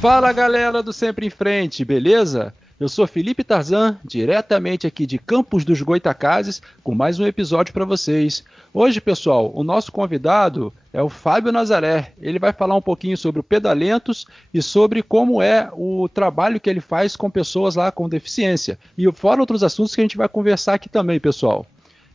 Fala galera do Sempre em Frente, beleza? Eu sou Felipe Tarzan, diretamente aqui de Campos dos Goitacazes, com mais um episódio para vocês. Hoje, pessoal, o nosso convidado é o Fábio Nazaré. Ele vai falar um pouquinho sobre o Pedalentos e sobre como é o trabalho que ele faz com pessoas lá com deficiência. E fora outros assuntos que a gente vai conversar aqui também, pessoal.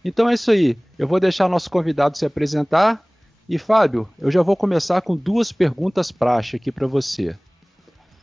Então é isso aí. Eu vou deixar nosso convidado se apresentar. E Fábio, eu já vou começar com duas perguntas praxe aqui para você.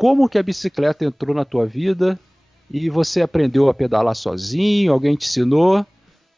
Como que a bicicleta entrou na tua vida e você aprendeu a pedalar sozinho? Alguém te ensinou?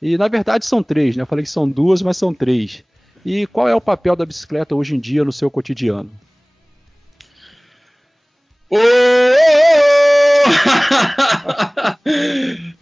E na verdade são três, né? Eu falei que são duas, mas são três. E qual é o papel da bicicleta hoje em dia no seu cotidiano? Ô!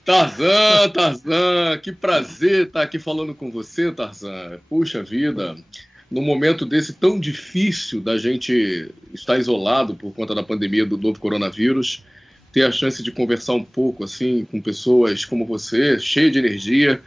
Tarzan, Tarzan, que prazer estar aqui falando com você, Tarzan. Puxa vida, num momento desse tão difícil da gente estar isolado por conta da pandemia do novo coronavírus, ter a chance de conversar um pouco assim com pessoas como você, cheio de energia,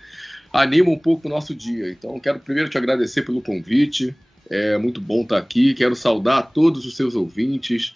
anima um pouco o nosso dia. Então, quero primeiro te agradecer pelo convite. É muito bom estar aqui. Quero saudar todos os seus ouvintes,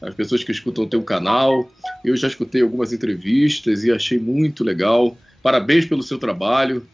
as pessoas que escutam o teu canal. Eu já escutei algumas entrevistas e achei muito legal. Parabéns pelo seu trabalho.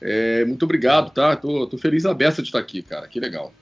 É, muito obrigado, tá? Tô, tô feliz a beça de estar aqui, cara. Que legal.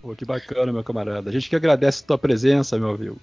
Pô, que bacana, meu camarada. A gente que agradece a tua presença, meu amigo.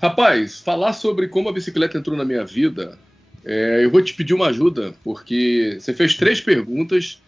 Rapaz, falar sobre como a bicicleta entrou na minha vida, é, eu vou te pedir uma ajuda, porque você fez três perguntas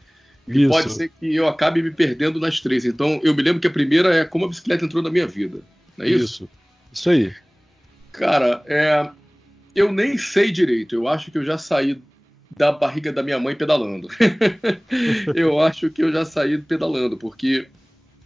e Isso. pode ser que eu acabe me perdendo nas três. Então, eu me lembro que a primeira é como a bicicleta entrou na minha vida. Não é isso? Isso, isso aí. Cara, é, eu nem sei direito. Eu acho que eu já saí da barriga da minha mãe pedalando. eu acho que eu já saí pedalando, porque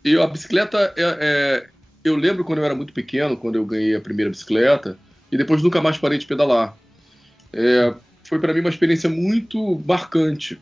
eu, a bicicleta é, é, eu lembro quando eu era muito pequeno, quando eu ganhei a primeira bicicleta, e depois nunca mais parei de pedalar. É, foi para mim uma experiência muito marcante,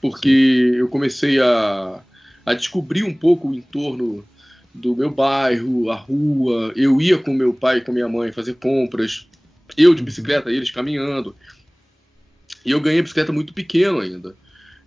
porque eu comecei a, a descobrir um pouco o entorno do meu bairro, a rua. Eu ia com meu pai e com minha mãe fazer compras, eu de bicicleta, eles caminhando. E eu ganhei a bicicleta muito pequeno ainda.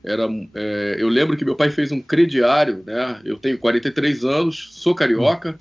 Era, é, eu lembro que meu pai fez um crediário, né? Eu tenho 43 anos, sou carioca,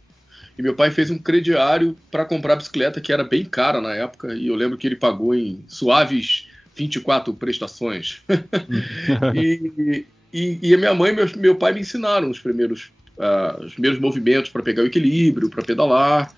e meu pai fez um crediário para comprar a bicicleta que era bem cara na época, e eu lembro que ele pagou em suaves 24 prestações. e, e, e, a minha mãe e meu, meu pai me ensinaram os primeiros, uh, os primeiros movimentos para pegar o equilíbrio, para pedalar,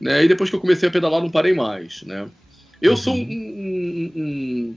né? E depois que eu comecei a pedalar, não parei mais, né? Eu uhum. sou um, um, um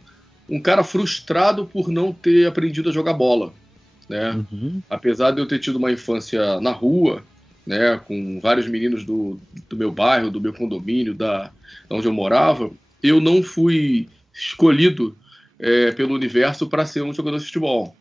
um cara frustrado por não ter aprendido a jogar bola, né? Uhum. Apesar de eu ter tido uma infância na rua, né, com vários meninos do, do meu bairro, do meu condomínio, da, da onde eu morava, eu não fui escolhido é, pelo universo para ser um jogador de futebol.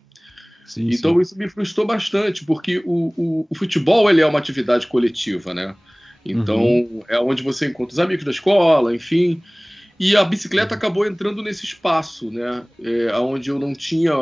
Sim, então sim. isso me frustrou bastante, porque o, o, o, futebol ele é uma atividade coletiva, né? Então uhum. é onde você encontra os amigos da escola, enfim. E a bicicleta acabou entrando nesse espaço, né? É, onde eu não tinha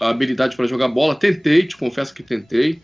a habilidade para jogar bola. Tentei, te confesso que tentei.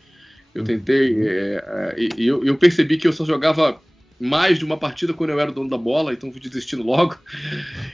Eu uhum. tentei. É, é, e eu, eu, percebi que eu só jogava mais de uma partida quando eu era o dono da bola, então fui desistindo logo.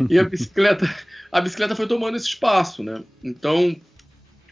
E a bicicleta, a bicicleta foi tomando esse espaço, né? Então,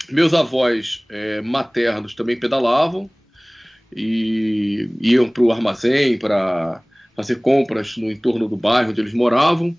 meus avós é, maternos também pedalavam e iam para o armazém para fazer compras no entorno do bairro onde eles moravam.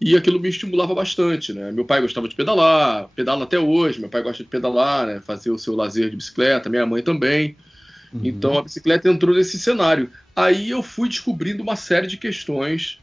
E aquilo me estimulava bastante, né? Meu pai gostava de pedalar, pedala até hoje, meu pai gosta de pedalar, né? Fazer o seu lazer de bicicleta, minha mãe também. Uhum. Então a bicicleta entrou nesse cenário. Aí eu fui descobrindo uma série de questões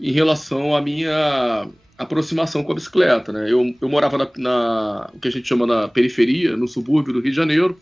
em relação à minha aproximação com a bicicleta, né? Eu, eu morava na, na o que a gente chama na periferia, no subúrbio do Rio de Janeiro,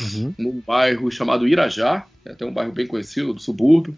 uhum. num bairro chamado Irajá, é até um bairro bem conhecido do subúrbio.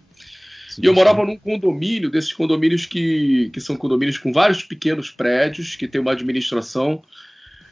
Sim, e eu morava num condomínio, desses condomínios que, que são condomínios com vários pequenos prédios, que tem uma administração.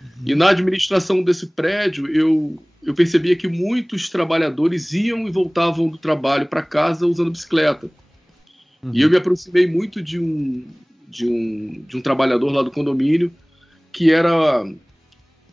Uhum. E na administração desse prédio, eu, eu percebia que muitos trabalhadores iam e voltavam do trabalho para casa usando bicicleta. Uhum. E eu me aproximei muito de um, de, um, de um trabalhador lá do condomínio, que era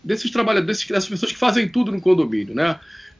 desses trabalhadores, dessas pessoas que fazem tudo no condomínio, né?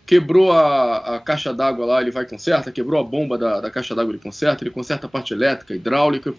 quebrou a, a caixa d'água lá, ele vai e conserta, quebrou a bomba da, da caixa d'água, ele conserta, ele conserta a parte elétrica, hidráulica.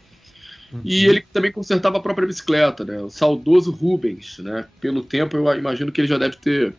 Uhum. E ele também consertava a própria bicicleta, né? O saudoso Rubens, né? Pelo tempo, eu imagino que ele já deve ter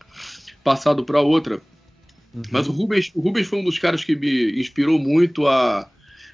passado para outra. Uhum. Mas o Rubens, o Rubens foi um dos caras que me inspirou muito a,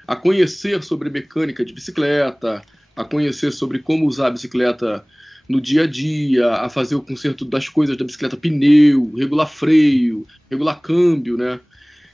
a conhecer sobre mecânica de bicicleta, a conhecer sobre como usar a bicicleta no dia a dia, a fazer o conserto das coisas da bicicleta, pneu, regular freio, regular câmbio, né?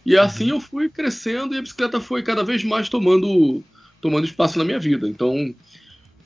E assim uhum. eu fui crescendo e a bicicleta foi cada vez mais tomando, tomando espaço na minha vida. Então,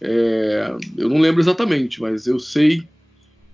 é, eu não lembro exatamente, mas eu sei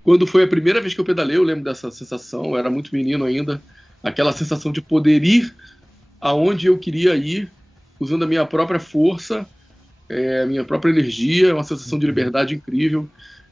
quando foi a primeira vez que eu pedalei, eu lembro dessa sensação, eu era muito menino ainda, aquela sensação de poder ir aonde eu queria ir, usando a minha própria força, é, minha própria energia, uma sensação de liberdade incrível.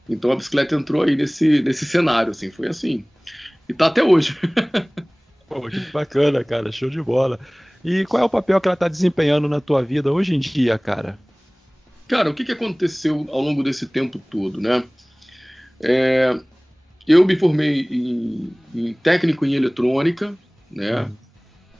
Então a bicicleta entrou aí nesse, nesse cenário, assim, foi assim. E tá até hoje. Pô, que bacana, cara, show de bola. E qual é o papel que ela está desempenhando na tua vida hoje em dia, cara? Cara, o que, que aconteceu ao longo desse tempo todo, né? É, eu me formei em, em, técnico em eletrônica, né? Uhum.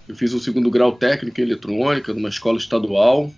Eu fiz um segundo grau técnico em eletrônica numa escola estadual.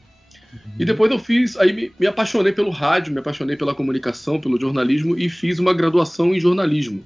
E depois eu fiz, aí me, me, apaixonei pelo rádio, me apaixonei pela comunicação, pelo jornalismo e fiz uma graduação em jornalismo.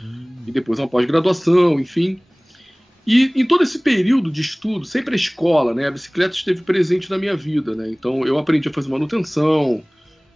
Uhum. E depois uma pós-graduação, enfim. E em todo esse período de estudo, sempre a escola, né? A bicicleta esteve presente na minha vida, né? Então eu aprendi a fazer manutenção,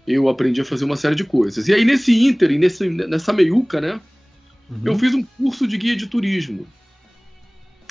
eu aprendi a fazer uma série de coisas. E aí, nesse ínter, nesse, nessa meiuca, né? Uhum. Eu fiz um curso de guia de turismo.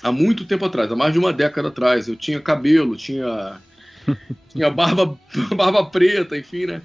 Há muito tempo atrás, há mais de uma década atrás. Eu tinha cabelo, tinha, tinha barba, barba preta, enfim, né?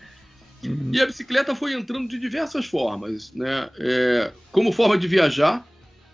Uhum. E a bicicleta foi entrando de diversas formas, né? É, como forma de viajar,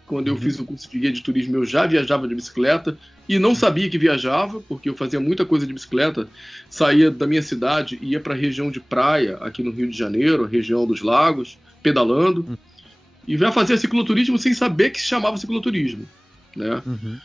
quando eu uhum. fiz o curso de guia de turismo, eu já viajava de bicicleta e não sabia que viajava, porque eu fazia muita coisa de bicicleta. Saía da minha cidade e ia para a região de praia, aqui no Rio de Janeiro, região dos lagos, pedalando. Uhum. E já fazia cicloturismo sem saber que se chamava cicloturismo. Né? Uhum.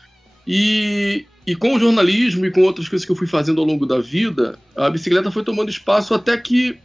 E, e com o jornalismo e com outras coisas que eu fui fazendo ao longo da vida, a bicicleta foi tomando espaço até que,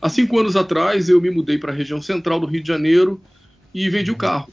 há cinco anos atrás, eu me mudei para a região central do Rio de Janeiro e vendi o uhum. carro.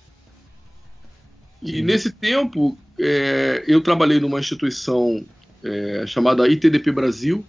E nesse tempo, é, eu trabalhei numa instituição é, chamada ITDP Brasil,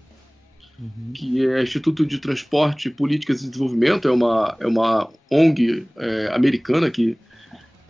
uhum. que é Instituto de Transporte, Políticas e Desenvolvimento, é uma, é uma ONG é, americana que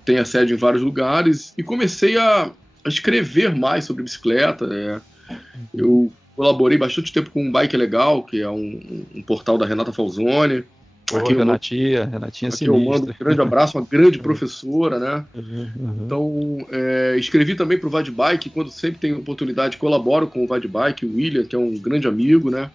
tem a sede em vários lugares, e comecei a, a escrever mais sobre bicicleta. É. Eu colaborei bastante tempo com o Bike Legal, que é um, um portal da Renata Falzoni. Pô, aqui Renatinha, mando, Renatinha aqui eu mando um grande abraço, uma grande professora, né? Uhum, uhum. Então, é, escrevi também para o Vad Bike, quando sempre tenho oportunidade, colaboro com o Vad Bike, o William, que é um grande amigo, né?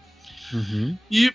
Uhum. E,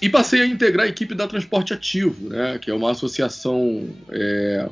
e passei a integrar a equipe da Transporte Ativo, né? Que é uma associação é,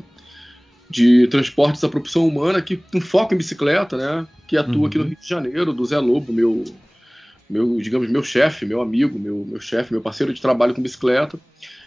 de transportes à propulsão humana que com foco em bicicleta, né? Que atua aqui no uhum. Rio de Janeiro, do Zé Lobo, meu meu, digamos, meu chefe, meu amigo, meu, meu chefe, meu parceiro de trabalho com bicicleta.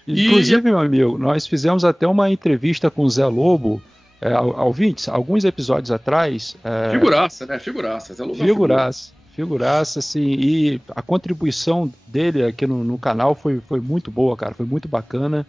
Inclusive, e... meu amigo, nós fizemos até uma entrevista com o Zé Lobo, é, ouvintes, alguns episódios atrás. É... Figuraça, né? Figuraça. Zé Lobo é figuraça. É figuraça, assim, e a contribuição dele aqui no, no, canal foi, foi muito boa, cara, foi muito bacana.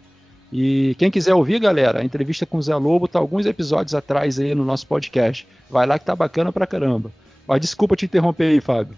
E quem quiser ouvir, galera, a entrevista com o Zé Lobo tá alguns episódios atrás aí no nosso podcast. Vai lá que tá bacana pra caramba. Mas desculpa te interromper aí, Fábio.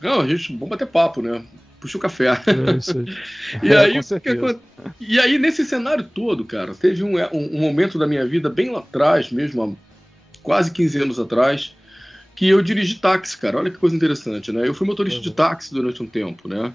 Não, a gente, vamos bater papo, né? Puxa o café. É isso aí. e, aí que, e aí, nesse cenário todo, cara, teve um, um, um, momento da minha vida, bem lá atrás, mesmo, há quase 15 anos atrás, que eu dirigi táxi, cara. Olha que coisa interessante, né? Eu fui motorista uhum. de táxi durante um tempo, né?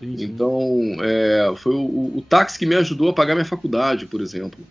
Então, é, foi o, o, táxi que me ajudou a pagar minha faculdade, por exemplo.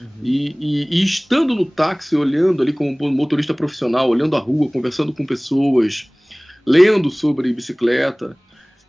Uhum. E, e, e, estando no táxi, olhando ali como motorista profissional, olhando a rua, conversando com pessoas, lendo sobre bicicleta,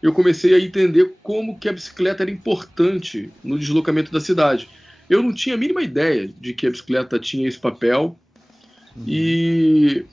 eu comecei a entender como que a bicicleta era importante no deslocamento da cidade. Eu não tinha a mínima ideia de que a bicicleta tinha esse papel uhum. e,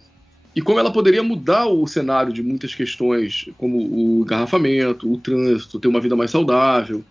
e como ela poderia mudar o cenário de muitas questões, como o engarrafamento, o trânsito, ter uma vida mais saudável.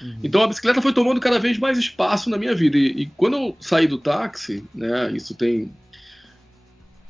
Uhum. Então a bicicleta foi tomando cada vez mais espaço na minha vida. E, e quando eu saí do táxi, né, isso tem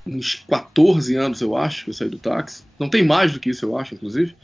uns 14 anos, eu acho, que eu saí do táxi. Não tem mais do que isso, eu acho, inclusive.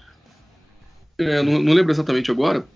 É, não, não, lembro exatamente agora.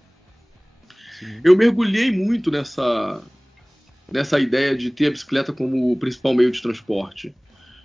Sim. Eu mergulhei muito nessa, nessa ideia de ter a bicicleta como o principal meio de transporte.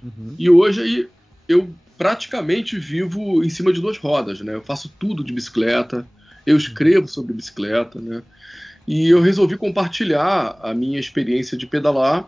Uhum. E hoje aí, eu praticamente vivo em cima de duas rodas, né? Eu faço tudo de bicicleta, eu escrevo sobre bicicleta, né? E eu resolvi compartilhar a minha experiência de pedalar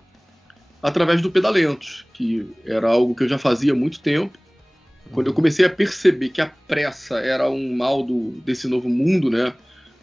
através do Pedalentos, que era algo que eu já fazia há muito tempo. Quando eu comecei a perceber que a pressa era um mal do, desse novo mundo, né?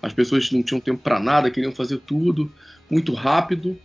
As pessoas não tinham tempo para nada, queriam fazer tudo muito rápido.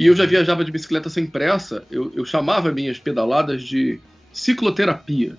E eu já viajava de bicicleta sem pressa. Eu, eu chamava minhas pedaladas de cicloterapia,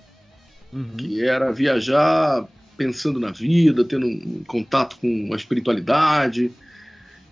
uhum. que era viajar pensando na vida, tendo um contato com a espiritualidade.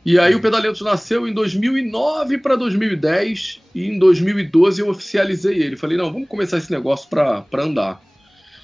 E aí o Pedaletos nasceu em 2009 para 2010 e em 2012 eu oficializei ele. Falei, não, vamos começar esse negócio para andar.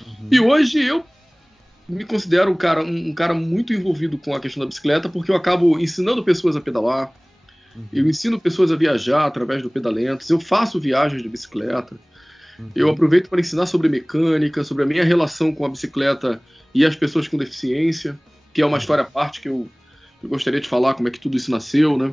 Uhum. E hoje eu me considero um cara, um, um, cara muito envolvido com a questão da bicicleta porque eu acabo ensinando pessoas a pedalar, uhum. eu ensino pessoas a viajar através do Pedalentos, eu faço viagens de bicicleta, uhum. eu aproveito para ensinar sobre mecânica, sobre a minha relação com a bicicleta e as pessoas com deficiência, que é uma uhum. história à parte que eu eu gostaria de falar como é que tudo isso nasceu, né?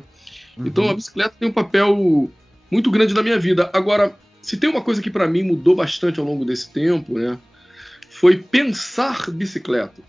Uhum. Então a bicicleta tem um papel muito grande na minha vida. Agora, se tem uma coisa que para mim mudou bastante ao longo desse tempo, né? Foi pensar bicicleta,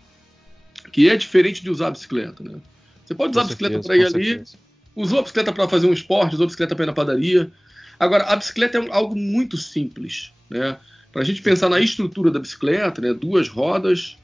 que é diferente de usar bicicleta, né? Você pode usar a bicicleta para ir ali, certeza. Usou a bicicleta para fazer um esporte, usou a bicicleta para ir na padaria. Agora, a bicicleta é algo muito simples, né? Para a gente pensar na estrutura da bicicleta, né? Duas rodas,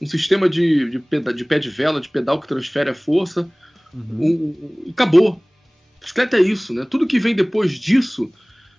um sistema de, de, peda, de, pé de vela, de pedal que transfere a força. Uhum. Um, um, acabou. Bicicleta é isso, né? Tudo que vem depois disso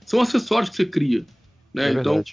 são acessórios que você cria. Né? É então,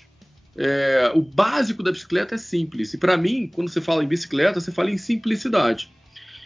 é, o básico da bicicleta é simples. E para mim, quando você fala em bicicleta, você fala em simplicidade.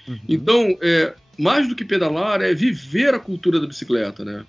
Uhum. Então, é, mais do que pedalar, é viver a cultura da bicicleta, né?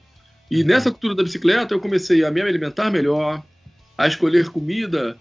E uhum. nessa cultura da bicicleta, eu comecei a me alimentar melhor, a escolher comida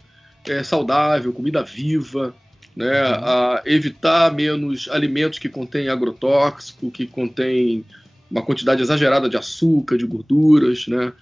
é, saudável, comida viva, né, uhum. a evitar menos alimentos que contêm agrotóxico, que contêm uma quantidade exagerada de açúcar, de gorduras, né,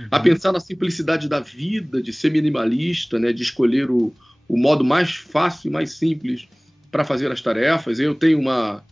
uhum. a pensar na simplicidade da vida, de ser minimalista, né, de escolher o, o modo mais fácil e mais simples para fazer as tarefas. Eu tenho uma,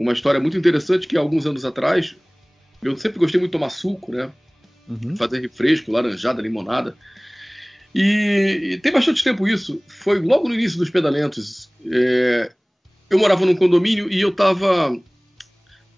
uma história muito interessante que alguns anos atrás eu sempre gostei muito de tomar suco, né, uhum. fazer refresco, laranjada, limonada. E, e, tem bastante tempo isso. Foi logo no início dos pedalentos. É, eu morava num condomínio e eu estava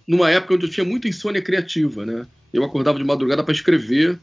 numa época onde eu tinha muita insônia criativa, né? Eu acordava de madrugada para escrever,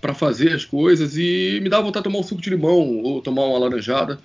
para fazer as coisas e me dava vontade de tomar um suco de limão ou tomar uma laranjada.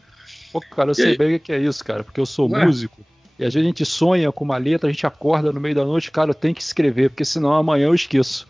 Pô, cara, eu e sei aí... bem o que é isso, cara, porque eu sou Não é? músico. É? E às vezes a gente sonha com uma letra, a gente acorda no meio da noite, cara, eu tenho que escrever, porque senão amanhã eu esqueço.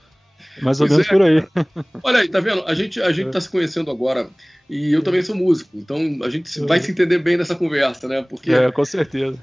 Mais ou pois menos é. por aí. Olha aí, tá vendo? A gente, a gente é. tá se conhecendo agora. E eu também sou músico, então a gente vai se entender bem nessa conversa, né? Porque. É, com certeza.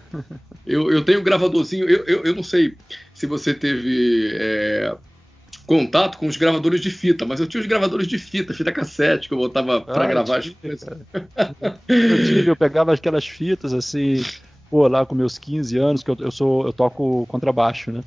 Eu, eu tenho um gravadorzinho, eu, eu, eu não sei se você teve é, contato com os gravadores de fita, mas eu tinha os gravadores de fita, fita cassete, que eu botava para ah, gravar tive, as coisas. Eu tive, eu pegava aquelas fitas assim, pô, lá com meus 15 anos, que eu, eu sou, eu toco contrabaixo, né?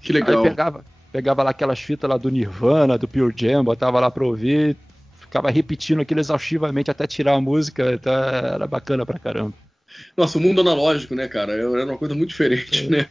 Que legal. Aí pegava, pegava lá aquelas fitas lá do Nirvana, do Pure Jam, botava lá pra ouvir, ficava repetindo aquilo exaustivamente até tirar a música, então era bacana pra caramba. Nossa, o mundo analógico, né, cara? Era uma coisa muito diferente, é. né?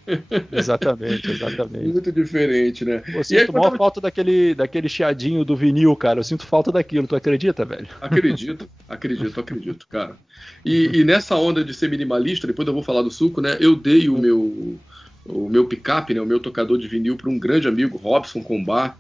Exatamente, exatamente. Muito diferente, né? Eu sinto e aí, maior falta daquele, daquele chiadinho do vinil, cara. Eu sinto falta daquilo, tu acredita, velho? Acredito, acredito, acredito, cara. E, e nessa onda de ser minimalista, depois eu vou falar do suco, né? Eu dei o meu o meu picape, né, o meu tocador de vinil, para um grande amigo, Robson Combar,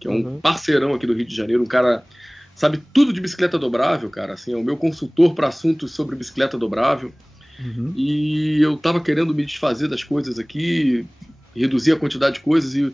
que é um uhum. parceirão aqui do Rio de Janeiro, um cara sabe tudo de bicicleta dobrável, cara, assim, é o meu consultor para assuntos sobre bicicleta dobrável. Uhum. E eu tava querendo me desfazer das coisas aqui, reduzir a quantidade de coisas e,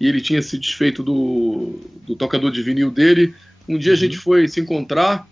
e ele tinha se desfeito do, do tocador de vinil dele. Um dia uhum. a gente foi se encontrar,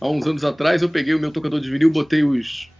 há uns anos atrás, eu peguei o meu tocador de vinil, botei os,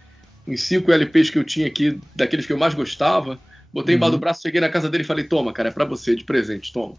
uns cinco LPs que eu tinha aqui, daqueles que eu mais gostava, Botei uhum. embaixo do braço, cheguei na casa dele e falei: Toma, cara, é pra você, de presente, toma.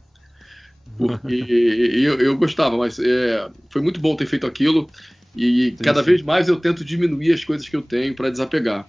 Porque eu, eu, gostava, mas é, foi muito bom ter feito aquilo. E sim, cada sim. vez mais eu tento diminuir as coisas que eu tenho para desapegar.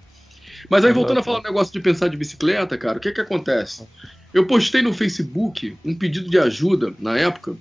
Mas aí, voltando a falar o negócio de pensar de bicicleta, cara, o que que acontece? Eu postei no Facebook um pedido de ajuda na época,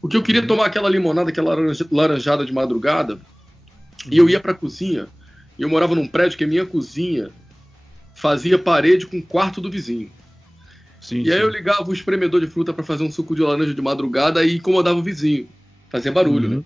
porque eu queria uhum. tomar aquela limonada, aquela laranjada de madrugada, e eu ia pra cozinha. E eu morava num prédio que a minha cozinha fazia parede com o quarto do vizinho. Sim, e aí sim. eu ligava o espremedor de fruta para fazer um suco de laranja de madrugada e incomodava o vizinho. Fazia barulho, uhum. né?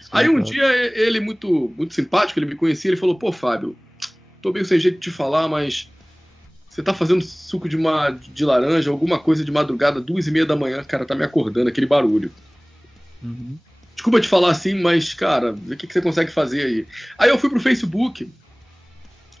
Sim, aí um dia ele, muito, muito simpático, ele me conhecia, ele falou: Pô, Fábio, tô meio sem jeito de te falar, mas Você tá fazendo suco de, uma, de laranja, alguma coisa de madrugada, duas e meia da manhã, cara, tá me acordando, aquele barulho. Uhum. Desculpa te falar assim, mas, cara, o que, que você consegue fazer aí? Aí eu fui pro Facebook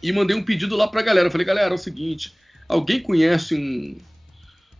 e mandei um pedido lá pra galera. Eu falei, galera, é o seguinte, alguém conhece um,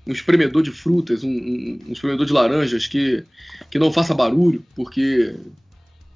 um espremedor de frutas, um, um, um, espremedor de laranjas que, que não faça barulho, porque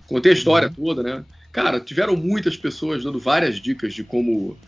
contei a história uhum. toda, né? Cara, tiveram muitas pessoas dando várias dicas de como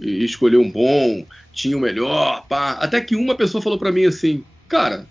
escolher um bom, tinha o melhor, pá. Até que uma pessoa falou para mim assim, cara,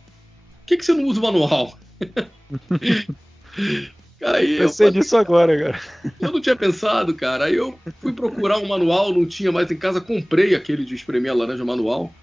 por que, que você não usa o manual? Aí Pensei eu, nisso agora, cara. Eu não tinha pensado, cara. Aí eu fui procurar um manual, não tinha mais em casa, comprei aquele de espremer a laranja manual.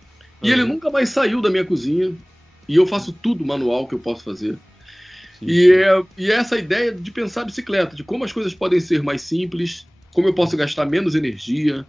E uhum. ele nunca mais saiu da minha cozinha. E eu faço tudo manual que eu posso fazer. Sim, e, é, e é essa ideia de pensar a bicicleta, de como as coisas podem ser mais simples, como eu posso gastar menos energia,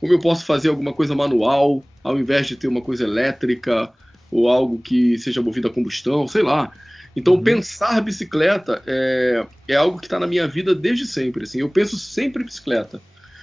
como eu posso fazer alguma coisa manual, ao invés de ter uma coisa elétrica ou algo que seja movido a combustão, sei lá. Então, uhum. pensar bicicleta é, é algo que está na minha vida desde sempre. Assim, eu penso sempre em bicicleta.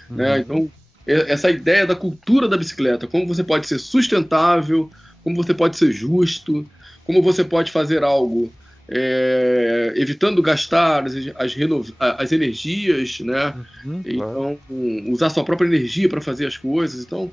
Uhum. Né? Então, essa ideia da cultura da bicicleta, como você pode ser sustentável, como você pode ser justo, como você pode fazer algo é, evitando gastar as, as, as energias, né? Uhum, então, claro. usar sua própria energia para fazer as coisas. Então,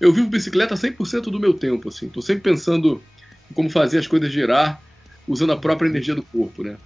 eu vivo bicicleta 100% do meu tempo, assim. Estou sempre pensando em como fazer as coisas girar usando a própria energia do corpo, né?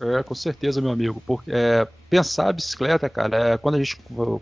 É, com certeza, meu amigo. Porque é, pensar a bicicleta, cara, é, quando a gente,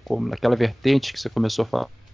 como naquela vertente que você começou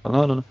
falando, né?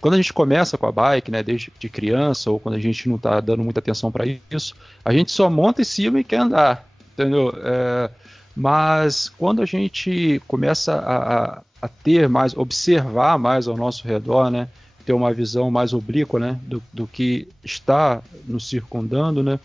Quando a gente começa com a bike, né, desde de criança ou quando a gente não está dando muita atenção para isso, a gente só monta em cima e quer andar, entendeu? É, mas quando a gente começa a, a, a, ter mais, observar mais ao nosso redor, né, ter uma visão mais oblíqua, né, do, do que está nos circundando, né,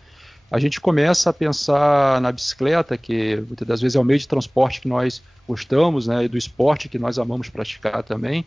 a gente começa a pensar na bicicleta, que muitas das vezes é o meio de transporte que nós gostamos, né, e do esporte que nós amamos praticar também,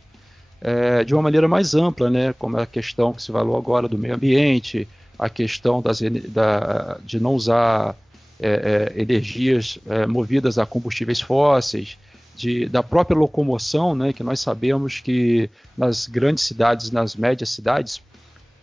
é, de uma maneira mais ampla, né, como a questão que se falou agora do meio ambiente, a questão das, da, de não usar é, é, energias é, movidas a combustíveis fósseis, de, da própria locomoção, né, que nós sabemos que nas grandes cidades, nas médias cidades,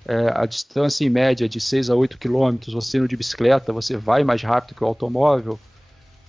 é, a distância em média de 6 a 8 quilômetros, você indo de bicicleta, você vai mais rápido que o automóvel.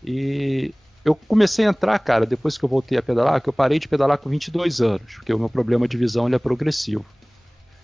E eu comecei a entrar, cara, depois que eu voltei a pedalar, que eu parei de pedalar com 22 anos, porque o meu problema de visão ele é progressivo.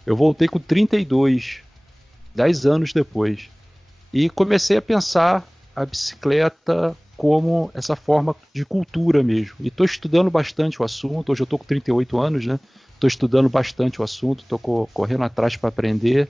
Eu voltei com 32, 10 anos depois. E comecei a pensar a bicicleta como essa forma de cultura mesmo. E estou estudando bastante o assunto. Hoje eu estou com 38 anos, né? Estou estudando bastante o assunto, estou co correndo atrás para aprender.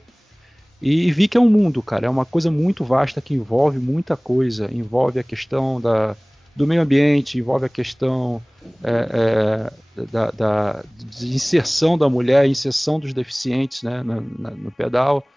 E vi que é um mundo, cara. É uma coisa muito vasta que envolve muita coisa. Envolve a questão da, do meio ambiente, envolve a questão é, é, da, da, de inserção da mulher, inserção dos deficientes né, no, no pedal.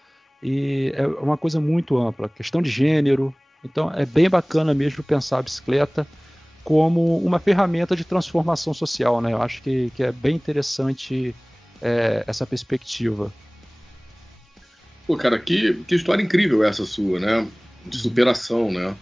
E é uma coisa muito ampla. Questão de gênero. Então é bem bacana mesmo pensar a bicicleta como uma ferramenta de transformação social, né? Eu acho que, que é bem interessante é, essa perspectiva. Pô, cara, que, que história incrível essa sua, né? De superação, né?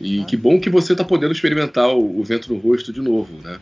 E ah. que bom que você está podendo experimentar o, o, vento no rosto de novo, né?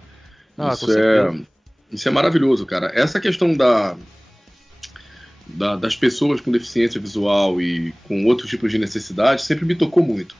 Ah, isso, é, isso é maravilhoso, cara. Essa questão da, da, das pessoas com deficiência visual e com outros tipos de necessidade sempre me tocou muito.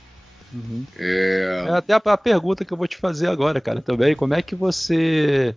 Uhum. É... é... até a, a, pergunta que eu vou te fazer agora, cara, também. Como é que você,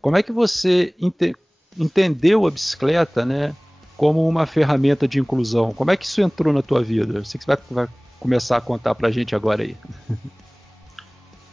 como é que você ente, entendeu a bicicleta, né, como uma ferramenta de inclusão? Como é que isso entrou na tua vida? Eu sei que você vai, vai começar a contar pra gente agora aí.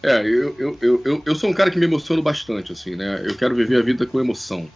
É, eu, eu, eu, eu, sou um cara que me emociono bastante, assim, né? Eu quero viver a vida com emoção.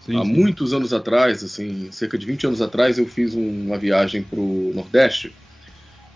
Sim, Há sim. muitos anos atrás, assim, cerca de 20 anos atrás, eu fiz uma viagem pro Nordeste.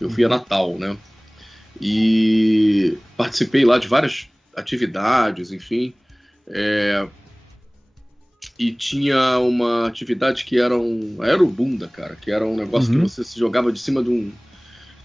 Eu fui a uhum. Natal, né? E participei lá de várias atividades, enfim. É, e tinha uma atividade que era um aerobunda, cara, que era um negócio uhum. que você se jogava de cima de, um,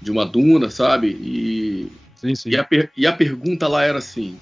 de uma duna, sabe? E, sim, sim. E, a e a pergunta lá era assim: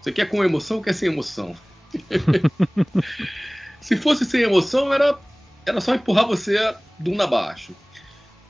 você quer com emoção ou quer sem emoção? se fosse sem emoção, era, era só empurrar você duna abaixo.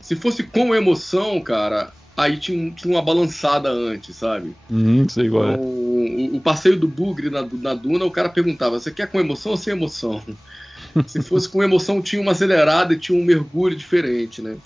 Se fosse com emoção, cara, aí tinha, tinha uma balançada antes, sabe? Uhum, sei igual então, o, o, passeio do Bugre na, na, Duna, o cara perguntava: você quer com emoção ou sem emoção? Se fosse com emoção, tinha uma acelerada e tinha um mergulho diferente, né?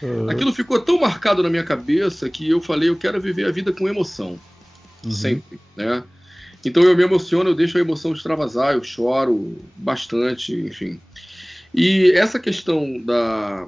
Uhum. Aquilo ficou tão marcado na minha cabeça que eu falei, eu quero viver a vida com emoção. Uhum. Sempre, né? Então eu me emociono, eu deixo a emoção extravasar, eu choro bastante, enfim. E essa questão da,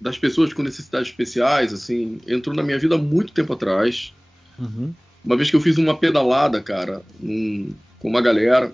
das pessoas com necessidades especiais, assim, entrou na minha vida há muito tempo atrás. Uhum. Uma vez que eu fiz uma pedalada, cara, um, com uma galera,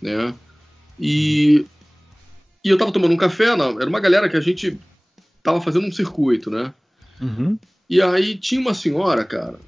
né? E, e eu tava tomando um café, não, era uma galera que a gente tava fazendo um circuito, né? Uhum. E aí tinha uma senhora, cara.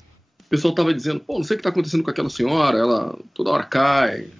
O pessoal tava dizendo, pô, não sei o que tá acontecendo com aquela senhora, ela toda hora cai,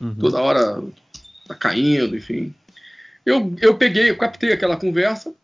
uhum. toda hora tá caindo, enfim. Eu, eu peguei, eu captei aquela conversa.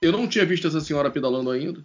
Eu não tinha visto essa senhora pedalando ainda. Uhum.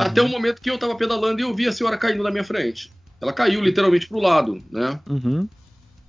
Até o momento que eu tava pedalando e eu vi a senhora caindo na minha frente. Ela caiu literalmente pro lado, né? Uhum.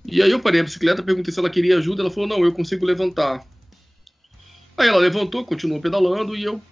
E aí eu parei a bicicleta, perguntei se ela queria ajuda, ela falou, não, eu consigo levantar. Aí ela levantou, continuou pedalando e eu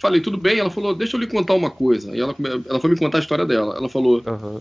falei, tudo bem? Ela falou, deixa eu lhe contar uma coisa. E ela, ela foi me contar a história dela. Ela falou, uhum.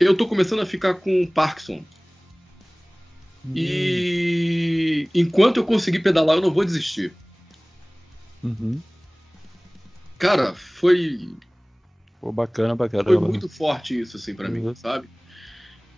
eu tô começando a ficar com Parkinson. Uhum. E enquanto eu conseguir pedalar, eu não vou desistir. Uhum. Cara, foi Pô, bacana, bacana. Foi muito forte isso, assim, para uhum. mim, sabe?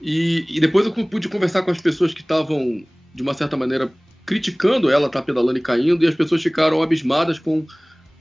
E, e, depois eu pude conversar com as pessoas que estavam, de uma certa maneira, criticando ela estar tá pedalando e caindo, e as pessoas ficaram abismadas com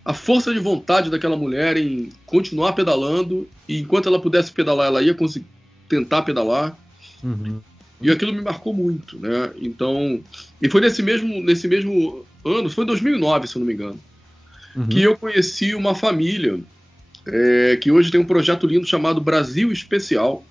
a força de vontade daquela mulher em continuar pedalando, e enquanto ela pudesse pedalar, ela ia conseguir tentar pedalar. Uhum. E aquilo me marcou muito, né? Então, e foi nesse mesmo, nesse mesmo ano, foi em 2009, se eu não me engano, uhum. que eu conheci uma família é, que hoje tem um projeto lindo chamado Brasil Especial.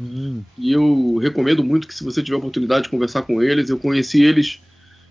Hum. E eu recomendo muito que, se você tiver a oportunidade de conversar com eles, eu conheci eles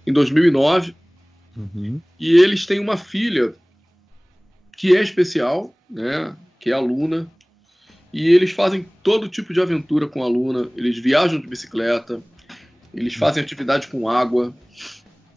em 2009. Uhum. E eles têm uma filha que é especial, né, que é aluna. E eles fazem todo tipo de aventura com a aluna. Eles viajam de bicicleta, eles fazem atividade com água.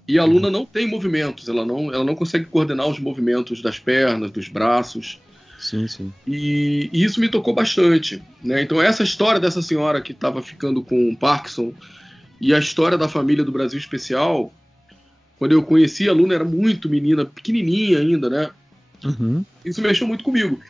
E a aluna não tem movimentos, ela não, ela não consegue coordenar os movimentos das pernas, dos braços. Sim, sim. E, e isso me tocou bastante. Né? Então, essa história dessa senhora que estava ficando com Parkinson e a história da família do Brasil Especial, quando eu conheci a Luna, era muito menina, pequenininha ainda, né? Uhum. Isso mexeu muito comigo.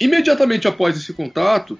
Imediatamente após esse contato,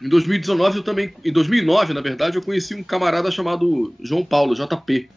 em 2019 eu também, em 2009 na verdade, eu conheci um camarada chamado João Paulo, JP,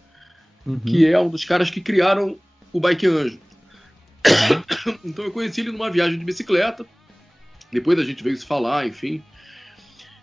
uhum. que é um dos caras que criaram o Bike Anjo. então eu conheci ele numa viagem de bicicleta. Depois a gente veio se falar, enfim.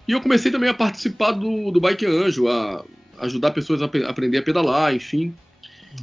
E eu comecei também a participar do, do Bike Anjo, a ajudar pessoas a aprender a pedalar, enfim.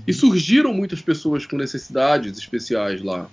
E surgiram muitas pessoas com necessidades especiais lá.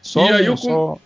Só, e aí eu... só,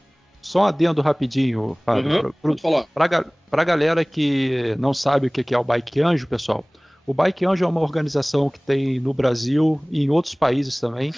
só um adendo rapidinho, Fábio. Uhum, para a galera que não sabe o que é o Bike Anjo, pessoal, o Bike Anjo é uma organização que tem no Brasil e em outros países também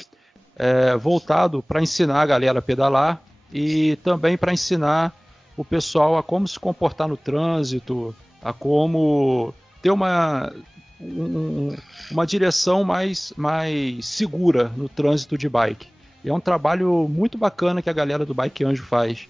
é, voltado para ensinar a galera a pedalar e também para ensinar o pessoal a como se comportar no trânsito, a como ter uma, um, uma direção mais, mais segura no trânsito de bike. E é um trabalho muito bacana que a galera do Bike Anjo faz.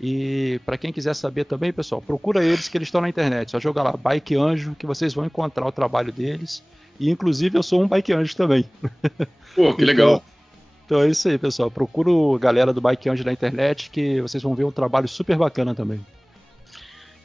E para quem quiser saber também, pessoal, procura eles que eles estão na internet. Só joga lá Bike Anjo que vocês vão encontrar o trabalho deles. E inclusive eu sou um Bike Anjo também. Pô, que legal. Então, então é isso aí, pessoal. Procura a galera do Bike Anjo na internet que vocês vão ver um trabalho super bacana também.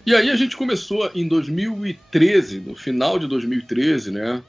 E aí a gente começou em 2013, no final de 2013, né?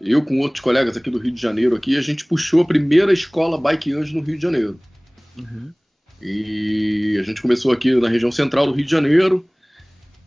Eu com outros colegas aqui do Rio de Janeiro aqui, a gente puxou a primeira escola Bike Anjo no Rio de Janeiro. Uhum. E a gente começou aqui na região central do Rio de Janeiro.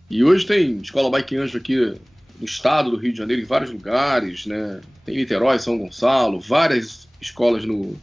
E hoje tem escola Bike Anjo aqui no estado do Rio de Janeiro, em vários lugares, né? Tem Niterói, São Gonçalo, várias escolas no,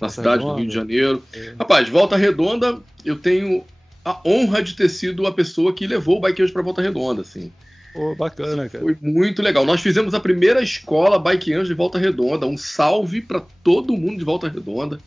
na cidade do Rio de Janeiro. É. Rapaz, Volta Redonda, eu tenho a honra de ter sido a pessoa que levou o Bike para Volta Redonda, assim. Pô, bacana, cara. Foi muito legal. Nós fizemos a primeira escola Bike de Volta Redonda. Um salve para todo mundo de Volta Redonda.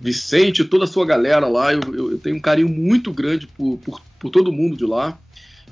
Vicente, toda a sua galera lá. Eu, eu, eu tenho um carinho muito grande por, por, por, todo mundo de lá.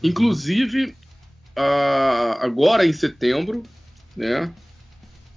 Inclusive, agora em setembro, né?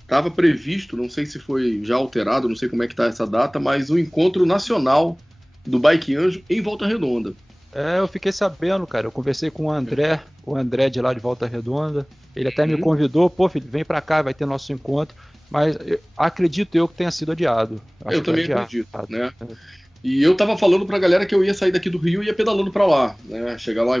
estava previsto, não sei se foi já alterado, não sei como é que está essa data, mas o encontro nacional do Bike Anjo em Volta Redonda. É, eu fiquei sabendo, cara. Eu conversei com o André, o André de lá de Volta Redonda. Ele até me convidou, pô, filho, vem pra cá, vai ter nosso encontro. Mas eu, acredito eu que tenha sido adiado. Acho eu também adiado. acredito, né? É. E eu tava falando pra galera que eu ia sair daqui do Rio e ia pedalando pra lá, né? Chegar lá em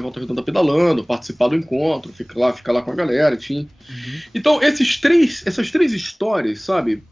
Volta Redonda pedalando, participar do encontro, ficar lá, ficar lá com a galera, enfim. Uhum. Então, esses três, essas três histórias, sabe?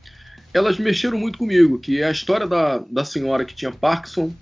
Elas mexeram muito comigo, que é a história da, da senhora que tinha Parkinson,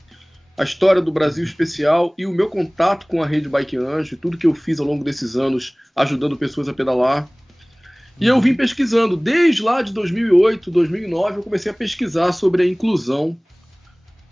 a história do Brasil Especial e o meu contato com a rede Bike Anjo, tudo que eu fiz ao longo desses anos ajudando pessoas a pedalar. E eu vim pesquisando, desde lá de 2008, 2009, eu comecei a pesquisar sobre a inclusão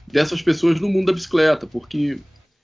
dessas pessoas no mundo da bicicleta, porque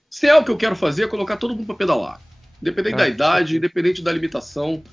se é o que eu quero fazer é colocar todo mundo para pedalar, independente é. da idade, independente da limitação,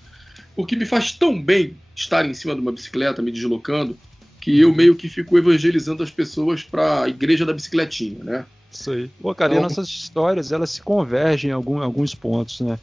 porque me faz tão bem estar em cima de uma bicicleta, me deslocando, que eu meio que fico evangelizando as pessoas para a igreja da bicicletinha, né? Isso aí. Pô, cara, então... e nossas histórias, elas se convergem em algum, alguns pontos, né?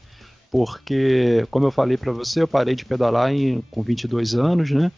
Porque, como eu falei para você, eu parei de pedalar em, com 22 anos, né?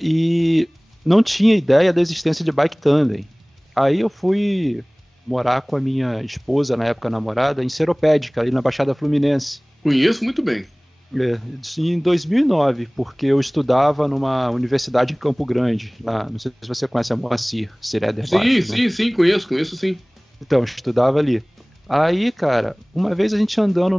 E não tinha ideia da existência de bike tandem. Aí eu fui morar com a minha esposa, na época namorada, em Seropédica, ali na Baixada Fluminense. Conheço muito bem. É, em 2009, porque eu estudava numa universidade em Campo Grande. Lá, não sei se você conhece a Moacir Cireder Sim, né? sim, sim, conheço, conheço sim. Então, estudava ali. Aí, cara, uma vez a gente andando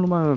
numa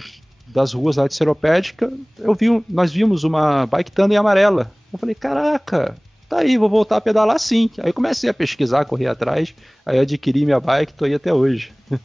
das ruas lá de Seropédica, eu vi, nós vimos uma bike tandem amarela. Eu falei, caraca, tá aí, vou voltar a pedalar sim. Aí comecei a pesquisar, correr atrás, aí adquiri minha bike, tô aí até hoje.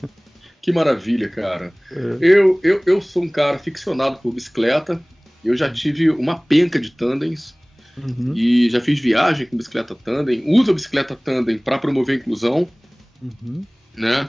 Que maravilha, cara. É. Eu, eu, eu sou um cara ficcionado por bicicleta. Eu já tive uma penca de tandems. Uhum. E já fiz viagem com bicicleta tandem. Uso a bicicleta tandem para promover a inclusão. Uhum. Né?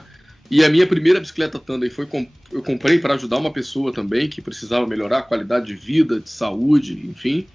E a minha primeira bicicleta tandem foi eu comprei para ajudar uma pessoa também que precisava melhorar a qualidade de vida, de saúde, enfim.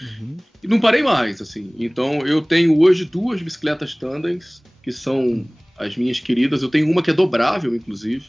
Uhum. E não parei mais, assim. Então eu tenho hoje duas bicicletas tandems que são as minhas queridas. Eu tenho uma que é dobrável, inclusive.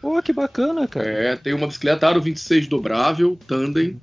Pô, que bacana, cara. É, tem uma bicicleta Aro 26 dobrável, tandem,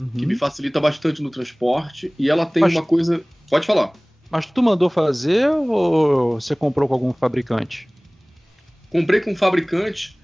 uhum. que me facilita bastante no transporte. E ela tem Mas... uma coisa. Pode falar. Mas tu mandou fazer ou você comprou com algum fabricante? Comprei com um fabricante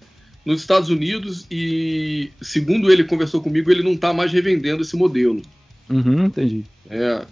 nos Estados Unidos e, segundo ele conversou comigo, ele não está mais revendendo esse modelo. Uhum, entendi. É,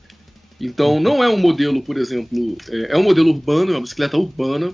então, não é um modelo, por exemplo, é, é um modelo urbano, é uma bicicleta urbana.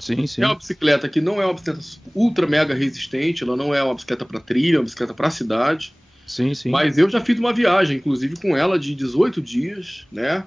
Sim, sim. É uma bicicleta que não é uma bicicleta ultra mega resistente, ela não é uma bicicleta para trilha, é uma bicicleta para cidade. Sim, sim. Mas eu já fiz uma viagem, inclusive com ela, de 18 dias, né?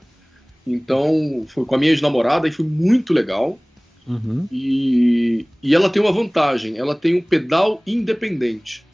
Então, foi com a minha ex-namorada e foi muito legal. Uhum. E, e ela tem uma vantagem, ela tem um pedal independente.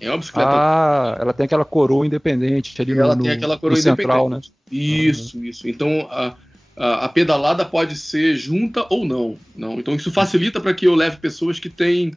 É uma bicicleta. Ah, ela tem aquela coroa independente ali ela no, tem aquela coroa central, né? Isso, uhum. isso. Então a, a, a, pedalada pode ser junta ou não. não. Então isso facilita para que eu leve pessoas que têm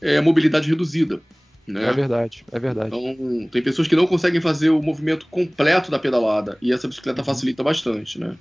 é, mobilidade reduzida. Né? É verdade, é verdade. Então tem pessoas que não conseguem fazer o movimento completo da pedalada e essa bicicleta uhum. facilita bastante, né?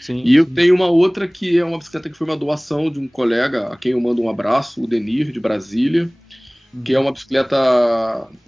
Sim, e eu sim. tenho uma outra que é uma bicicleta que foi uma doação de um colega a quem eu mando um abraço, o Denir de Brasília que é uma bicicleta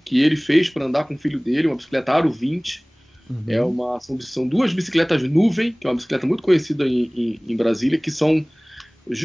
que ele fez para andar com o filho dele, uma bicicleta Aro 20. Uhum. É uma, são, são, duas bicicletas nuvem, que é uma bicicleta muito conhecida em, em, em, Brasília, que são.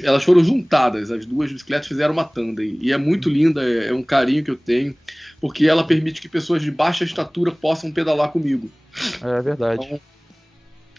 Elas foram juntadas, as duas bicicletas fizeram uma tandem. E é muito linda, é, é um carinho que eu tenho, porque ela permite que pessoas de baixa estatura possam pedalar comigo. É verdade. Então,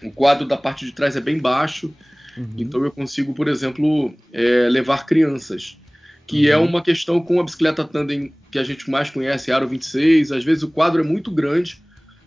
o quadro da parte de trás é bem baixo, uhum. então eu consigo, por exemplo, é, levar crianças que é uhum. é uma questão com a bicicleta tandem que a gente mais conhece, Aro 26. Às vezes o quadro é muito grande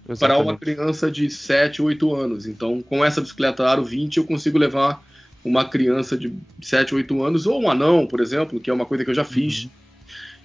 Exatamente. para uma criança de 7, 8 anos. Então, com essa bicicleta Aro 20, eu consigo levar uma criança de 7, 8 anos, ou um anão, por exemplo, que é uma coisa que eu já fiz. Uhum.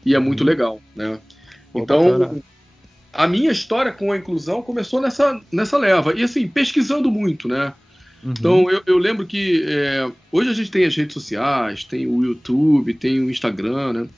E é muito uhum. legal, né? Então, bacana. A minha história com a inclusão começou nessa, nessa leva. E assim, pesquisando muito, né? Uhum. Então eu, eu, lembro que é, hoje a gente tem as redes sociais, tem o YouTube, tem o Instagram, né?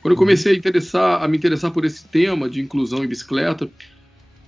Quando eu uhum. comecei a, interessar, a me interessar por esse tema de inclusão em bicicleta,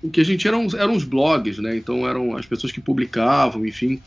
o que a gente eram, eram os blogs, né? Então eram as pessoas que publicavam, enfim.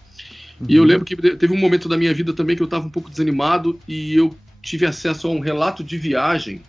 Uhum. E eu uhum. lembro que teve um momento da minha vida também que eu estava um pouco desanimado e eu tive acesso a um relato de viagem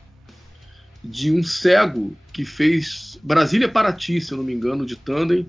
de um cego que fez Brasília-Paraty, se eu não me engano, de tandem,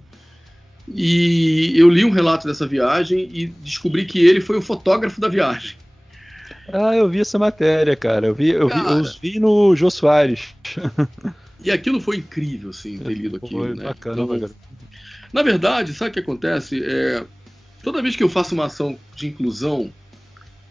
e eu li um relato dessa viagem e descobri que ele foi o fotógrafo da viagem. Ah, eu vi essa matéria, cara. Eu vi, eu vi, eu vi no Jô Soares. E aquilo foi incrível, assim, ter lido aquilo, foi né? Bacana, então, Na verdade, sabe o que acontece? É, toda vez que eu faço uma ação de inclusão,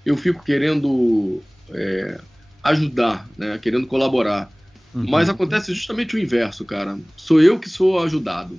eu fico querendo é, ajudar, né? Querendo colaborar. Uhum. Mas acontece justamente o inverso, cara. Sou eu que sou ajudado.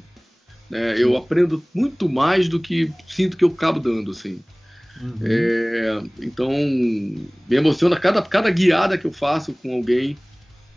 Né? Eu aprendo muito mais do que sinto que eu acabo dando, assim. Uhum. É, então, me emociona cada, cada guiada que eu faço com alguém,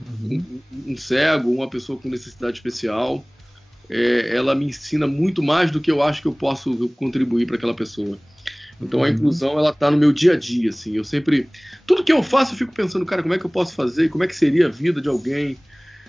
uhum. um, um, cego, uma pessoa com necessidade especial, é, ela me ensina muito mais do que eu acho que eu posso contribuir para aquela pessoa. Então uhum. a inclusão ela tá no meu dia a dia, assim. Eu sempre tudo que eu faço eu fico pensando, cara, como é que eu posso fazer? Como é que seria a vida de alguém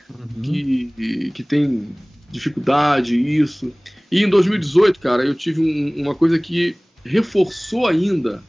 uhum. que, que tem dificuldade isso? E em 2018, cara, eu tive um, uma coisa que reforçou ainda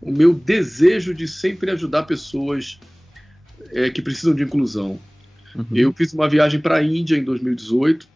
o meu desejo de sempre ajudar pessoas é, que precisam de inclusão. Uhum. Eu fiz uma viagem para a Índia em 2018.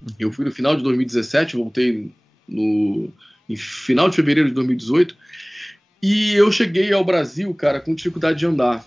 Uhum. Eu fui no final de 2017, voltei no em final de fevereiro de 2018. E eu cheguei ao Brasil, cara, com dificuldade de andar.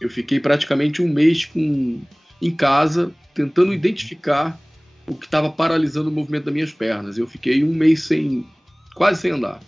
Eu fiquei praticamente um mês com, em casa, tentando identificar o que estava paralisando o movimento das minhas pernas. Eu fiquei um mês sem, quase sem andar.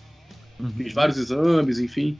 Uhum. Fiz vários exames, enfim.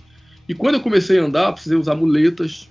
E quando eu comecei a andar, precisei usar muletas.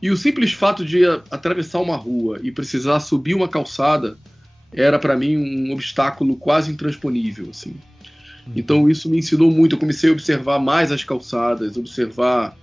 E o simples fato de atravessar uma rua e precisar subir uma calçada era para mim um obstáculo quase intransponível, assim. Então isso me ensinou muito. Eu comecei a observar mais as calçadas, observar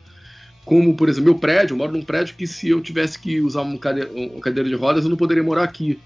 como, por exemplo, meu prédio, eu moro num prédio que se eu tivesse que usar uma cadeira, uma cadeira de rodas, eu não poderia morar aqui.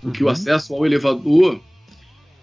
Porque uhum. o acesso ao elevador,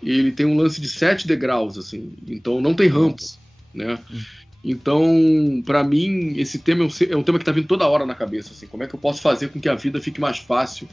ele tem um lance de 7 degraus, assim. Então não tem rampa, né? Uhum. Então, para mim, esse tema é um tema que está vindo toda hora na cabeça, assim. Como é que eu posso fazer com que a vida fique mais fácil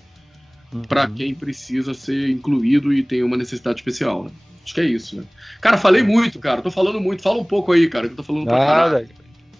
uhum. para quem precisa ser incluído e tem uma necessidade especial, né? Acho que é isso, né? Cara, falei muito, cara. Tô falando muito. Fala um pouco aí, cara, que eu tô falando pra caralho.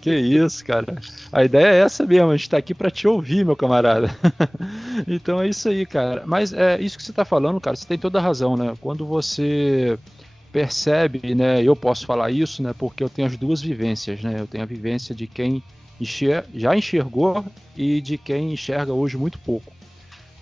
Que isso, cara. A ideia é essa mesmo, a gente tá aqui para te ouvir, meu camarada. então é isso aí, cara. Mas é isso que você tá falando, cara, você tem toda a razão, né? Quando você percebe, né? Eu posso falar isso, né? Porque eu tenho as duas vivências, né? Eu tenho a vivência de quem enxer já enxergou e de quem enxerga hoje muito pouco.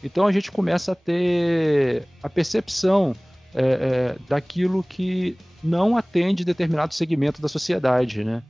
Então a gente começa a ter a percepção é, é, daquilo que não atende determinado segmento da sociedade, né?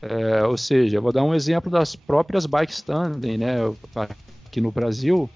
É, ou seja, vou dar um exemplo das próprias bike standing, né? Aqui no Brasil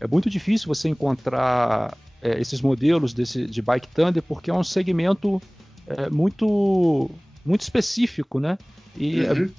é muito difícil você encontrar é, esses modelos desse, de bike tandem porque é um segmento é, muito muito específico, né? E uhum.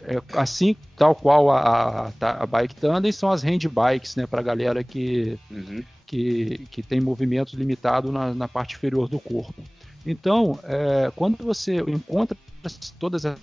É, assim, tal qual a, a, a, bike tandem são as hand bikes, né? Para galera que uhum que, que tem movimento limitado na, na parte inferior do corpo. Então, é, quando você encontra todas as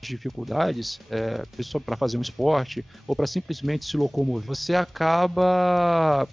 dificuldades, é, para fazer um esporte ou para simplesmente se locomover, você acaba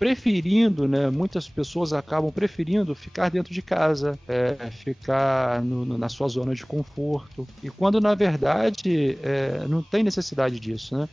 preferindo, né? Muitas pessoas acabam preferindo ficar dentro de casa, é, ficar no, no, na sua zona de conforto. E quando na verdade é, não tem necessidade disso, né?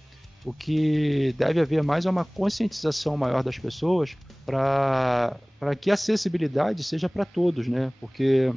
O que deve haver mais é uma conscientização maior das pessoas para que a acessibilidade seja para todos, né? Porque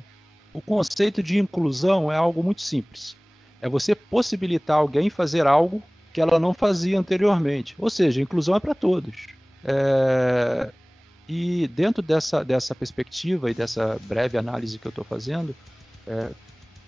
o conceito de inclusão é algo muito simples. É você possibilitar alguém fazer algo que ela não fazia anteriormente. Ou seja, inclusão é para todos. É... E dentro dessa, dessa perspectiva e dessa breve análise que eu estou fazendo, é,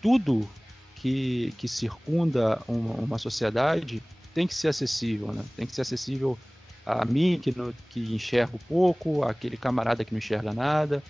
tudo que, que circunda uma, uma sociedade tem que ser acessível, né? Tem que ser acessível a mim, que, no, que enxergo pouco, aquele camarada que não enxerga nada,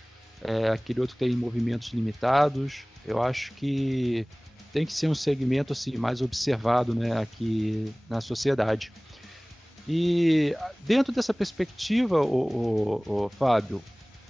é, aquele outro que tem movimentos limitados. Eu acho que tem que ser um segmento assim mais observado, né, aqui na sociedade. E dentro dessa perspectiva, o, o, o Fábio,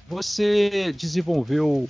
você desenvolveu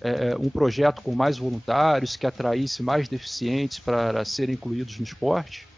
é, um projeto com mais voluntários que atraísse mais deficientes para serem incluídos no esporte?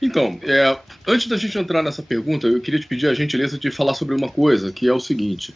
Então, é, antes da gente entrar nessa pergunta, eu queria te pedir a gentileza de falar sobre uma coisa, que é o seguinte.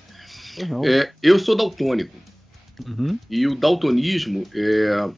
Uhum. É, eu sou daltônico. Uhum. E o daltonismo é,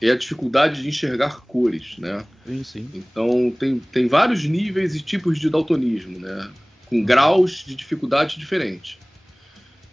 é, a dificuldade de enxergar cores, né? Sim, sim. Então, tem, tem vários níveis e tipos de daltonismo, né? Com graus de dificuldade diferentes.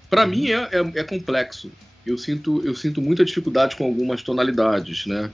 Para uhum. mim é, é, é complexo. eu sinto, eu sinto muita dificuldade com algumas tonalidades, né?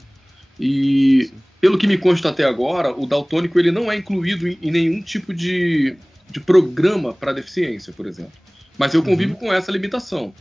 E pelo que me consta até agora, o daltônico ele não é incluído em, em nenhum tipo de, de programa para deficiência, por exemplo. Mas eu convivo uhum. com essa limitação.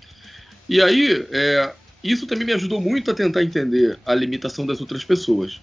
E aí, é, isso também me ajudou muito a tentar entender a limitação das outras pessoas.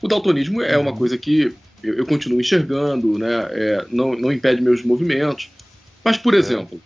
O daltonismo é uma uhum. coisa que eu, eu continuo enxergando, né? É, não, não impede meus movimentos. Mas, por é. exemplo,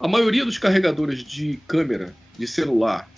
a maioria dos carregadores de câmera de celular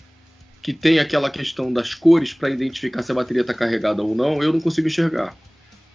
que tem aquela questão das cores para identificar se a bateria está carregada ou não, eu não consigo enxergar.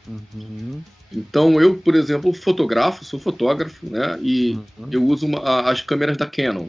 Uhum. Então eu, por exemplo, fotografo, sou fotógrafo, né? E uhum. eu uso uma, a, as câmeras da Canon.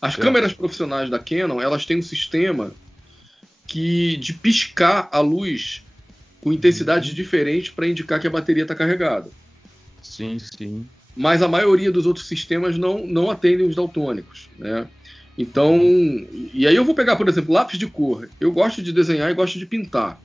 As é. câmeras profissionais da Canon, elas têm um sistema que de piscar a luz com intensidades uhum. diferentes para indicar que a bateria está carregada. Sim, sim. Mas a maioria dos outros sistemas não, não atendem os daltônicos, né? Então, e aí eu vou pegar, por exemplo, lápis de cor. Eu gosto de desenhar e gosto de pintar.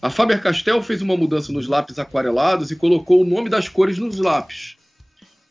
A Faber-Castell fez uma mudança nos lápis aquarelados e colocou o nome das cores nos lápis,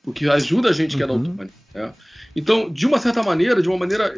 o que ajuda a gente que é uhum. daltônico. Né? Então, de uma certa maneira, de uma maneira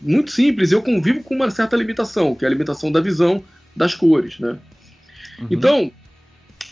muito simples, eu convivo com uma certa limitação, que é a limitação da visão das cores. Né? Uhum. Então,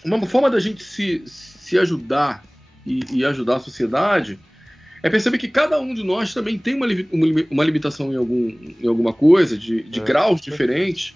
uma forma da gente se, se ajudar e, e ajudar a sociedade é perceber que cada um de nós também tem uma, uma limitação em, algum, em alguma coisa, de, de é, graus diferentes,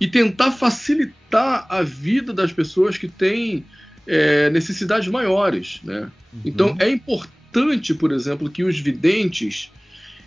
e tentar facilitar a vida das pessoas que têm é, necessidades maiores. Né? Uhum. Então é importante, por exemplo, que os videntes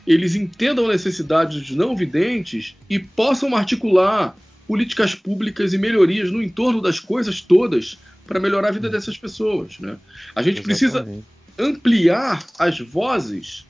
eles entendam a necessidade dos não videntes e possam articular políticas públicas e melhorias no entorno das coisas todas para melhorar a vida uhum. dessas pessoas. Né? A gente Exatamente. precisa ampliar as vozes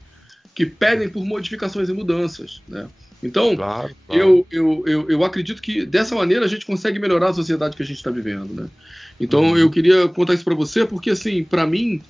que pedem por modificações e mudanças. Né? Então, claro, claro. Eu, eu, eu, eu, acredito que dessa maneira a gente consegue melhorar a sociedade que a gente está vivendo. Né? Então, uhum. eu queria contar isso para você, porque, assim, para mim,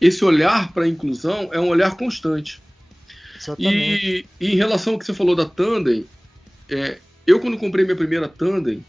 esse olhar para a inclusão é um olhar constante. E, e, em relação ao que você falou da Tandem, é, eu, quando comprei minha primeira Tandem,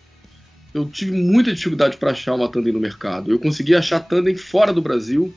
eu tive muita dificuldade para achar uma Tandem no mercado. Eu consegui achar Tandem fora do Brasil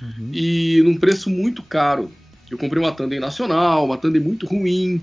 uhum. e num preço muito caro. Eu comprei uma tandem nacional, uma tandem muito ruim.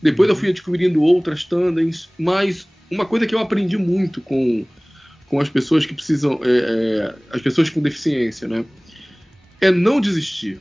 Depois uhum. eu fui adquirindo outras tandens, mas uma coisa que eu aprendi muito com, com as pessoas que precisam, é, é, as pessoas com deficiência, né? É não desistir.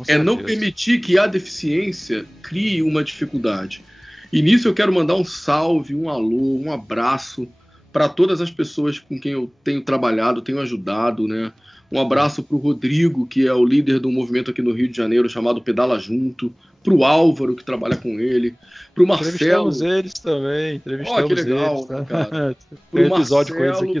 é não permitir que a deficiência crie uma dificuldade. E nisso eu quero mandar um salve, um alô, um abraço para todas as pessoas com quem eu tenho trabalhado, tenho ajudado, né? Um abraço para o Rodrigo, que é o líder do movimento aqui no Rio de Janeiro chamado Pedala Junto. Para o Álvaro, que trabalha com ele. Para o Marcelo. Entrevistamos eles também. Entrevistamos oh, que legal, eles, tá? cara. Tem um episódio Marcelo, com eles aqui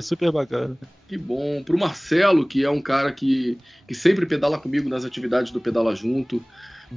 super bacana. Que bom. Para o Marcelo, que é um cara que, que sempre pedala comigo nas atividades do Pedala Junto.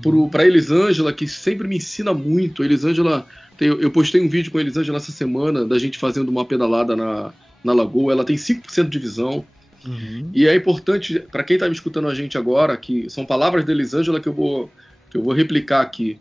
Uhum. Para Elisângela, que sempre me ensina muito. Elisângela, eu postei um vídeo com a Elisângela essa semana da gente fazendo uma pedalada na, na Lagoa. Ela tem 5% de visão. Uhum. E é importante, para quem está me escutando a gente agora, que são palavras de Elisângela que eu vou, que eu vou replicar aqui.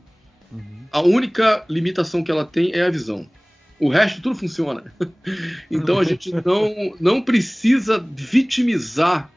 Uhum. A única limitação que ela tem é a visão. O resto tudo funciona. então a gente não, não precisa vitimizar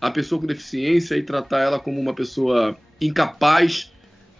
a pessoa com deficiência e tratar ela como uma pessoa incapaz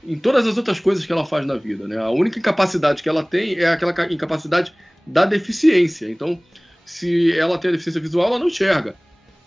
em todas as outras coisas que ela faz na vida. Né? A única incapacidade que ela tem é aquela incapacidade da deficiência. Então, se ela tem a deficiência visual, ela não enxerga.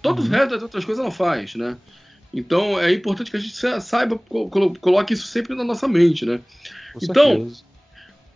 Todos uhum. os restos das outras coisas ela faz, né? Então é importante que a gente saiba, coloque isso sempre na nossa mente, né? Com então,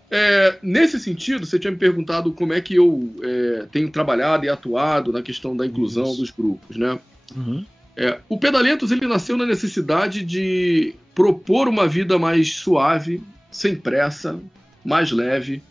é, nesse sentido, você tinha me perguntado como é que eu é, tenho trabalhado e atuado na questão da inclusão isso. dos grupos, né? Uhum. É, o Pedalentos ele nasceu na necessidade de propor uma vida mais suave, sem pressa, mais leve,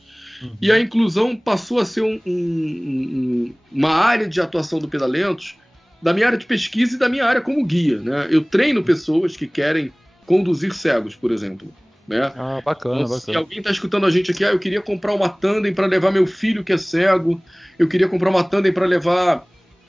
Uhum. E a inclusão passou a ser um, um, uma área de atuação do Pedalentos da minha área de pesquisa e da minha área como guia. Né? Eu treino pessoas que querem conduzir cegos, por exemplo. Né? Ah, bacana, então, Se alguém está escutando a gente aqui, ah, eu queria comprar uma tandem para levar meu filho que é cego, eu queria comprar uma tandem para levar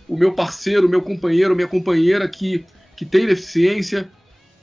o meu parceiro, meu companheiro, minha companheira que, que tem deficiência,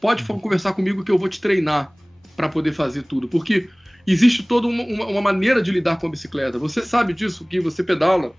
pode conversar comigo que eu vou te treinar para poder fazer tudo. Porque existe toda uma, uma, maneira de lidar com a bicicleta. Você sabe disso, que você pedala.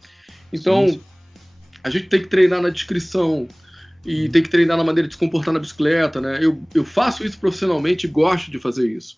Então, sim. a gente tem que treinar na descrição. E tem que treinar na maneira de se comportar na bicicleta, né? Eu, eu faço isso profissionalmente e gosto de fazer isso.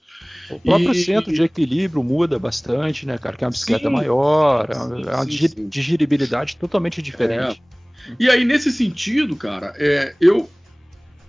O próprio e, centro de equilíbrio muda bastante, né, cara? Que é uma bicicleta sim, maior, é sim, é uma sim, digeribilidade totalmente diferente. É. E aí, nesse sentido, cara, é, eu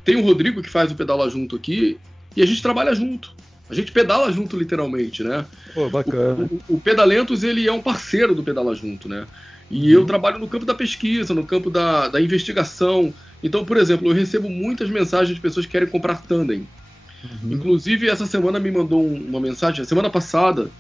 tenho o Rodrigo que faz o Pedala Junto aqui e a gente trabalha junto. A gente pedala junto, literalmente, né? Pô, bacana. O, o, o Pedalentos, ele é um parceiro do Pedala Junto, né? E uhum. eu trabalho no campo da pesquisa, no campo da, da investigação. Então, por exemplo, eu recebo muitas mensagens de pessoas que querem comprar tandem. Uhum. Inclusive, essa semana me mandou uma mensagem, semana passada,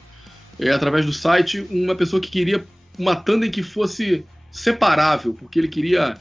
é, através do site, uma pessoa que queria uma tandem que fosse separável, porque ele queria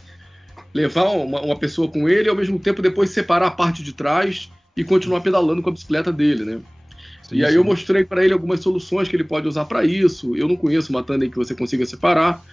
levar uma, uma, pessoa com ele e ao mesmo tempo depois separar a parte de trás e continuar pedalando com a bicicleta dele, né? Sim, e aí sim. eu mostrei para ele algumas soluções que ele pode usar para isso. Eu não conheço uma tandem que você consiga separar,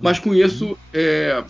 mas conheço uhum. é,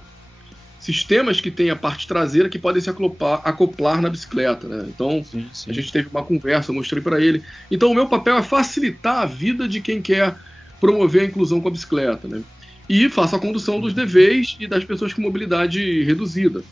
sistemas que têm a parte traseira que podem se acoplar, acoplar na bicicleta. Né? Então, sim, sim. a gente teve uma conversa, eu mostrei para ele. Então, o meu papel é facilitar a vida de quem quer promover a inclusão com a bicicleta. Né? E faço a condução dos DVs e das pessoas com mobilidade reduzida.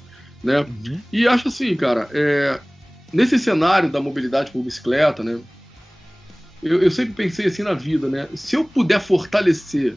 Né? Uhum. E acho assim, cara, é, nesse cenário da mobilidade por bicicleta, né, eu, eu sempre pensei assim na vida, né? Se eu puder fortalecer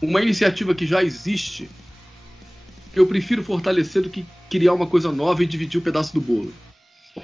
uma iniciativa que já existe, eu prefiro fortalecer do que criar uma coisa nova e dividir o um pedaço do bolo.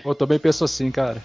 Eu também penso assim, cara.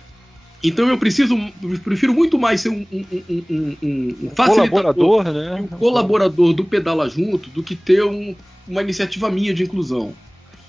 Então eu preciso, eu prefiro muito mais ser um, um, um, um colaborador, né? um colaborador do Pedala Junto do que ter uma iniciativa minha de inclusão.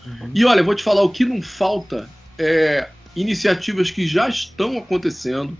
Uhum. E olha, vou te falar o que não falta é iniciativas que já estão acontecendo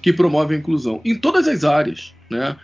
que promovem a inclusão em todas as áreas, né?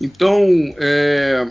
Então, é,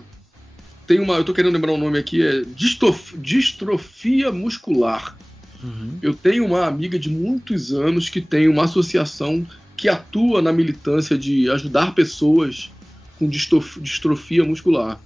tem uma, eu estou querendo lembrar o um nome aqui, é distof, distrofia muscular. Uhum. Eu tenho uma amiga de muitos anos que tem uma associação que atua na militância de ajudar pessoas com distof, distrofia muscular.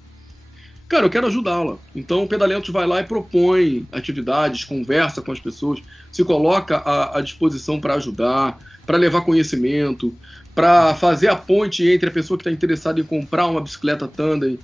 Cara, eu quero ajudá-la. Então o Pedalentos vai lá e propõe atividades, conversa com as pessoas, se coloca à, à disposição para ajudar, para levar conhecimento, para fazer a ponte entre a pessoa que está interessada em comprar uma bicicleta tandem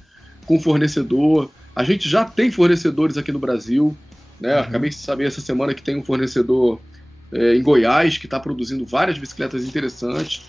com fornecedor. A gente já tem fornecedores aqui no Brasil. Né? Uhum. Acabei de saber essa semana que tem um fornecedor é, em Goiás que está produzindo várias bicicletas interessantes.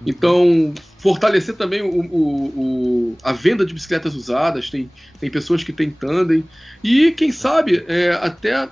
Uhum. Então, fortalecer também o, o, o, a venda de bicicletas usadas. Tem, tem pessoas que têm tandem. E, quem sabe, é, até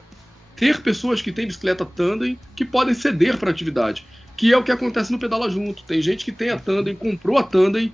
ter pessoas que têm bicicleta tandem que podem ceder para a atividade que é o que acontece no Pedala Junto. Tem gente que tem a Tandem, comprou a Tandem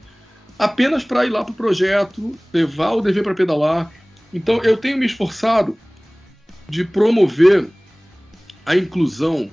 apenas para ir lá para o projeto, levar o DV para pedalar. Então eu tenho me esforçado de promover a inclusão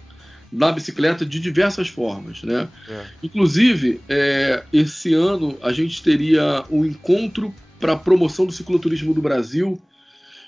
na bicicleta de diversas formas, né? É. Inclusive, é, esse ano a gente teria o um encontro para a promoção do cicloturismo do Brasil,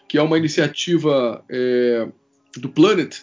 que é uma iniciativa é, do Planet,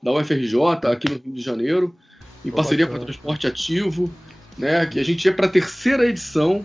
da UFRJ, aqui no Rio de Janeiro em parceria com o Transporte Ativo, né? Que a gente ia para a terceira edição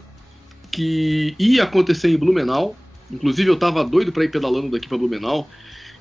que ia acontecer em Blumenau. Inclusive eu estava doido para ir pedalando daqui para Blumenau,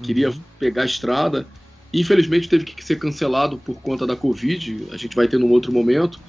queria uhum. pegar a estrada. Infelizmente teve que ser cancelado por conta da Covid. A gente vai ter num outro momento.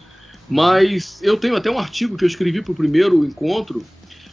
Mas eu tenho até um artigo que eu escrevi para o primeiro encontro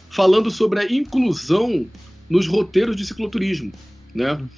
falando sobre a inclusão nos roteiros de cicloturismo, né? Uhum.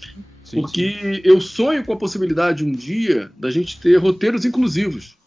Sim, porque sim. eu sonho com a possibilidade um dia da gente ter roteiros inclusivos.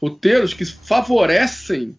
Roteiros que favorecem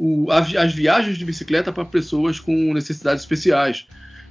o, as viagens de bicicleta para pessoas com necessidades especiais.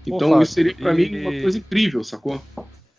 Então Pô, isso seria para e... mim uma coisa incrível, sacou?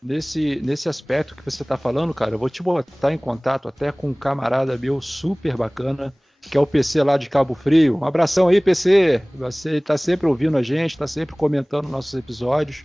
Nesse, nesse aspecto que você está falando, cara, eu vou te botar em contato até com um camarada meu super bacana, que é o PC lá de Cabo Frio. Um abração aí, PC. Você está sempre ouvindo a gente, está sempre comentando nossos episódios.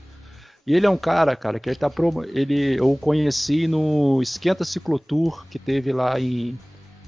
E ele é um cara, cara, que ele tá pro, ele eu o conheci no Esquenta Ciclotour que teve lá em,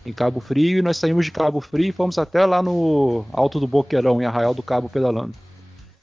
em Cabo Frio e nós saímos de Cabo Frio e fomos até lá no Alto do Boqueirão, em Arraial do Cabo pedalando.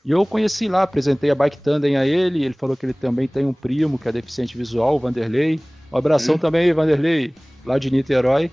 E eu conheci lá, apresentei a bike tandem a ele, ele falou que ele também tem um primo que é deficiente visual, o Vanderlei. Um abração uhum. também, Vanderlei, lá de Niterói.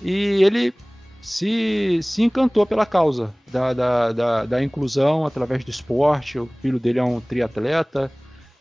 E ele se, se encantou pela causa da, da, da, da, inclusão através do esporte. O filho dele é um triatleta.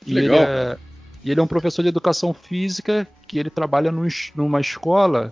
E Legal. Ele é, e ele é um professor de educação física que ele trabalha num, numa escola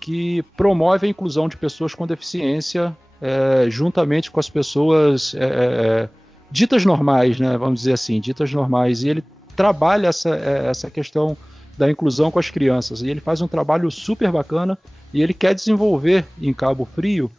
que promove a inclusão de pessoas com deficiência é, juntamente com as pessoas é, é, ditas normais, né? Vamos dizer assim, ditas normais. E ele trabalha essa, é, essa questão da inclusão com as crianças. E ele faz um trabalho super bacana e ele quer desenvolver em Cabo Frio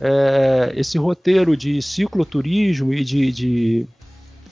é, esse roteiro de cicloturismo e de, de,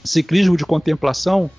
ciclismo de contemplação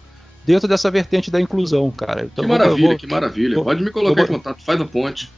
dentro dessa vertente da inclusão, cara. Então, que maravilha, vou, que maravilha. Vou, Pode me colocar vou, em contato, faz a ponte.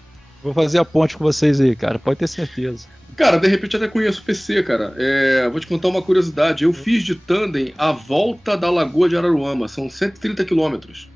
Vou fazer a ponte com vocês aí, cara. Pode ter certeza. Cara, de repente até conheço o PC, cara. É, vou te contar uma curiosidade. Eu fiz de tandem a volta da Lagoa de Araruama. São 130 quilômetros.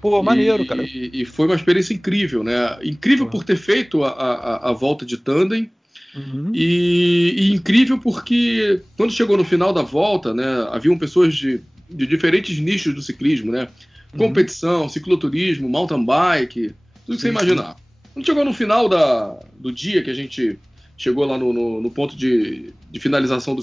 Pô, maneiro, e, cara. E, foi uma experiência incrível, né? Incrível uhum. por ter feito a, a, a volta de tandem. Uhum. E, e, incrível porque quando chegou no final da volta, né? Haviam pessoas de, de diferentes nichos do ciclismo, né? Uhum. Competição, cicloturismo, mountain bike, tudo que você imaginar. Quando chegou no final da, do dia que a gente chegou lá no, no, no ponto de, de, finalização do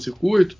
circuito,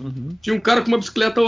uhum. tinha um cara com uma bicicleta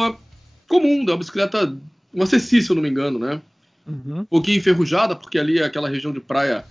comum, uma bicicleta, uma Ceci, se eu não me engano, né? Uhum. Um pouquinho enferrujada, porque ali é aquela região de praia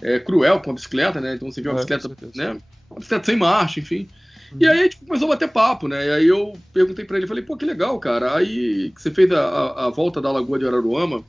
é, cruel com a bicicleta, né? Então você vê uma é, bicicleta, né? Uma bicicleta sem marcha, enfim. Uhum. E aí a gente começou a bater papo, né? E aí eu perguntei para ele, falei, pô, que legal, cara. Aí que você fez a, a, a volta da Lagoa de Araruama,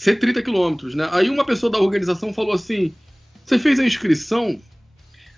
130 quilômetros, né? Aí uma pessoa da organização falou assim: Você fez a inscrição?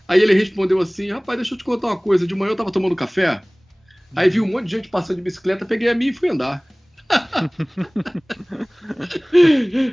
Aí ele respondeu assim: Rapaz, deixa eu te contar uma coisa. De manhã eu tava tomando café, aí vi um monte de gente passando de bicicleta, peguei a minha e fui andar.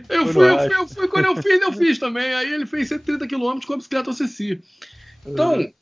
eu, fui, eu, fui, eu fui, quando eu fiz, eu fiz também. Aí ele fez 130 quilômetros com a bicicleta OCC. Então, uhum.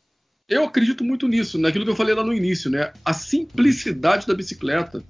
eu acredito muito nisso, naquilo que eu falei lá no início, né? A simplicidade da bicicleta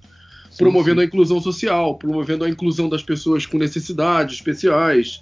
promovendo sim. a inclusão social, promovendo a inclusão das pessoas com necessidades especiais.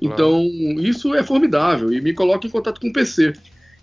Então, isso é formidável e me coloca em contato com o PC.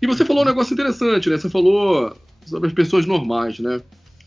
E você falou um negócio interessante, né? Você falou sobre as pessoas normais, né?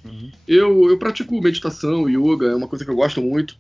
Uhum. Eu, eu pratico meditação, yoga, é uma coisa que eu gosto muito.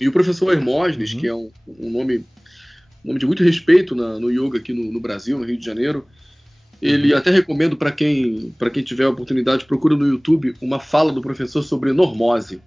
E o professor Hermógenes, uhum. que é um, um, nome, um nome de muito respeito na, no yoga aqui no, no Brasil, no Rio de Janeiro, ele até recomendo para quem, quem tiver a oportunidade, procura no YouTube uma fala do professor sobre normose.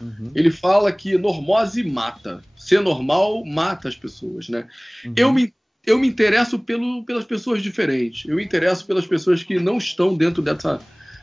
Uhum. Ele fala que normose mata. Ser normal mata as pessoas, né? Uhum. Eu, me, eu me interesso pelo, pelas pessoas diferentes. Eu me interesso pelas pessoas que não estão dentro dessa,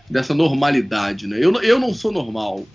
dessa normalidade, né? Eu, eu não sou normal.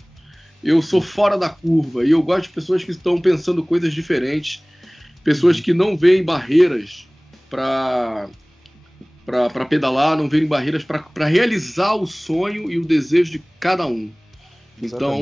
Eu sou fora da curva. E eu gosto de pessoas que estão pensando coisas diferentes. Pessoas uhum. que não veem barreiras para para pedalar, não verem barreiras para realizar o sonho e o desejo de cada um. então,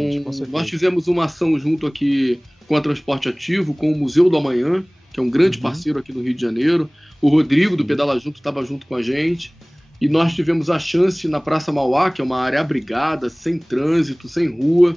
nós fizemos uma ação junto aqui com a Transporte Ativo, com o Museu do Amanhã, que é um grande uhum. parceiro aqui do Rio de Janeiro. O Rodrigo do uhum. Pedala Junto estava junto com a gente. E nós tivemos a chance na Praça Mauá, que é uma área abrigada, sem trânsito, sem rua,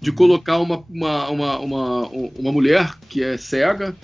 de uhum. colocar uma, uma, uma, uma, uma mulher que é cega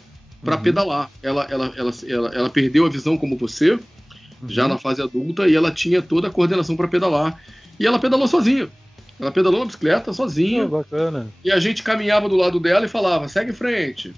para uhum. pedalar. Ela, ela, ela, ela, ela perdeu a visão como você, já uhum. na fase adulta, e ela tinha toda a coordenação para pedalar. E ela pedalou sozinha. Ela pedalou na bicicleta sozinha. Oh, bacana. E a gente caminhava do lado dela e falava: segue em frente,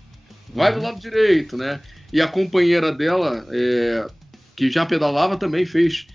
vai uhum. do lado direito, né? E a companheira dela, é, que já pedalava, também fez,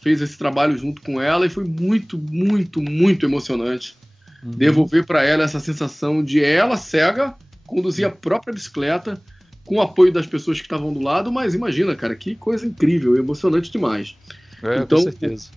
fez esse trabalho junto com ela e foi muito, muito, muito emocionante. Uhum. Devolver para ela essa sensação de ela cega conduzir a própria bicicleta com o apoio das pessoas que estavam do lado, mas imagina, cara, que coisa incrível, emocionante demais. É, então, com certeza.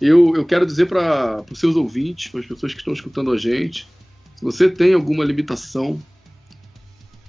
Eu, eu quero dizer para os seus ouvintes, para as pessoas que estão escutando a gente, se você tem alguma limitação,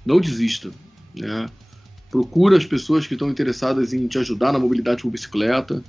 não desista. Né? Procura as pessoas que estão interessadas em te ajudar na mobilidade por bicicleta.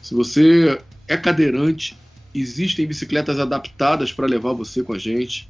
Se você é cadeirante, existem bicicletas adaptadas para levar você com a gente.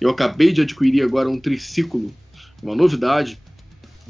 Eu acabei de adquirir agora um triciclo, uma novidade,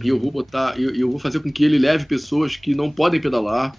e eu vou botar, eu, eu vou fazer com que ele leve pessoas que não podem pedalar,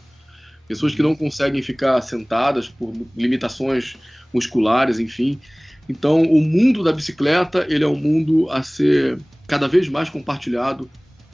pessoas que não conseguem ficar sentadas por limitações musculares, enfim. Então, o mundo da bicicleta ele é um mundo a ser cada vez mais compartilhado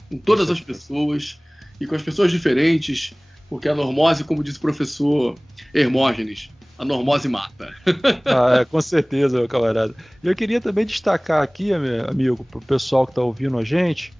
com todas as pessoas e com as pessoas diferentes, porque a normose, como disse o professor Hermógenes, a normose mata. ah, é, com certeza, meu camarada. Eu queria também destacar aqui, amigo, para o pessoal que está ouvindo a gente,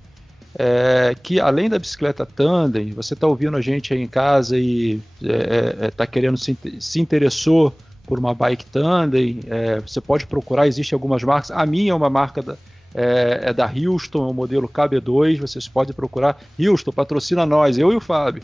é, que além da bicicleta tandem, você está ouvindo a gente aí em casa e está é, é, é querendo se, se, interessou por uma bike tandem, é, você pode procurar, existem algumas marcas. A minha é uma marca da, é, é da Houston, é o modelo KB2, vocês podem procurar. Houston, patrocina nós, eu e o Fábio.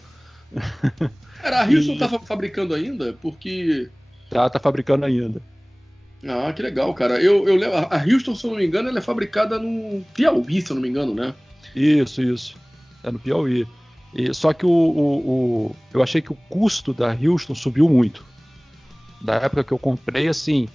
Cara, a Houston estava e... fabricando ainda porque Tá, tá fabricando ainda. Ah, que legal, cara. Eu, eu levo, a Houston, se eu não me engano, ela é fabricada no Piauí, se eu não me engano, né? Isso, isso. É no Piauí. E, só que o, o, o, eu achei que o custo da Houston subiu muito. Da época que eu comprei, assim,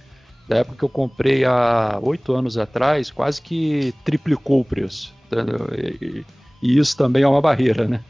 da época que eu comprei há oito anos atrás, quase que triplicou o preço. E, e, isso também é uma barreira, né?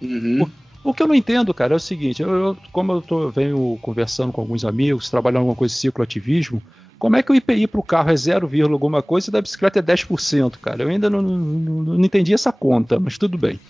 Uhum. O, o, que eu não entendo, cara, é o seguinte: eu, eu, como eu tô, venho conversando com alguns amigos, trabalhando alguma coisa de cicloativismo, como é que o IPI para o carro é 0, alguma coisa e da bicicleta é 10%, cara? Eu ainda não, não, não entendi essa conta, mas tudo bem.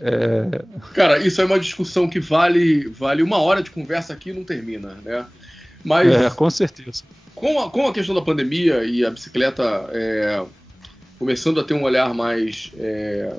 É... Cara, isso é uma discussão que vale, vale uma hora de conversa aqui e não termina, né? Mas é, com certeza. Com a, com a questão da pandemia e a bicicleta é, começando a ter um olhar mais é,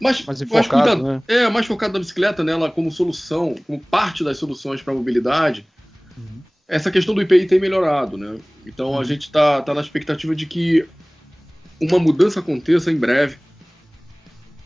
mais, mais, mais cuidado, né? é mais focado na bicicleta, nela como solução, como parte das soluções para a mobilidade. Uhum. Essa questão do IPI tem melhorado, né? Então uhum. a gente está tá na expectativa de que uma mudança aconteça em breve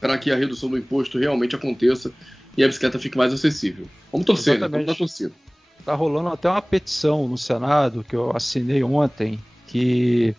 para que a redução do imposto realmente aconteça e a bicicleta fique mais acessível. Vamos torcer, né? Vamos dar torcida. Tá rolando até uma petição no Senado que eu assinei ontem, que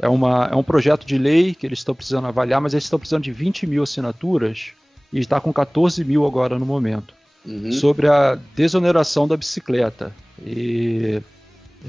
é, uma, é um projeto de lei que eles estão precisando avaliar, mas eles estão precisando de 20 mil assinaturas e está com 14 mil agora no momento. Uhum. Sobre a desoneração da bicicleta e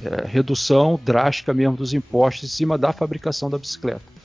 é, redução drástica mesmo dos impostos em cima da fabricação da bicicleta.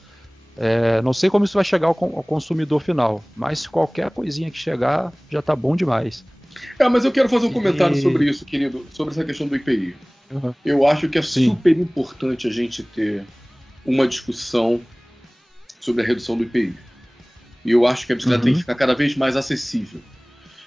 É, não sei como isso vai chegar ao, ao, consumidor final, mas qualquer coisinha que chegar já está bom demais. É, mas eu quero fazer um comentário e... sobre isso, querido, sobre essa questão do IPI. Uhum. Eu acho que é Sim. super importante a gente ter uma discussão sobre a redução do IPI. E eu acho que a bicicleta uhum. tem que ficar cada vez mais acessível.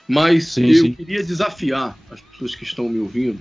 Mas sim, eu sim. queria desafiar as pessoas que estão me ouvindo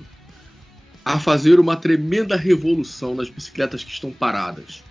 a fazer uma tremenda revolução nas bicicletas que estão paradas.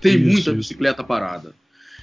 Tem isso, muita isso. bicicleta parada.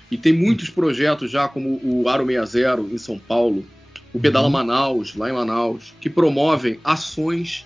E tem muitos projetos já, como o Aro 60 em São Paulo, o Pedala uhum. Manaus, lá em Manaus, que promovem ações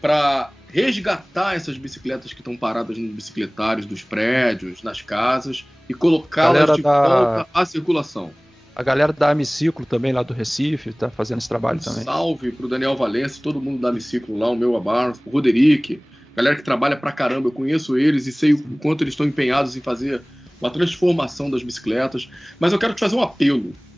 para resgatar essas bicicletas que estão paradas nos bicicletários dos prédios, nas casas, e colocá-las de da... volta à circulação. A galera da Amiciclo também, lá do Recife, está fazendo esse trabalho um também. Salve para o Daniel Valença, todo mundo da Amiciclo lá, o meu Abar, o Roderick, galera que trabalha pra caramba, eu conheço eles e sei o quanto eles estão empenhados em fazer uma transformação das bicicletas. Mas eu quero te fazer um apelo,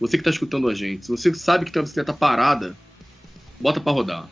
você que está escutando a gente. Se você sabe que tem uma bicicleta parada, bota para rodar.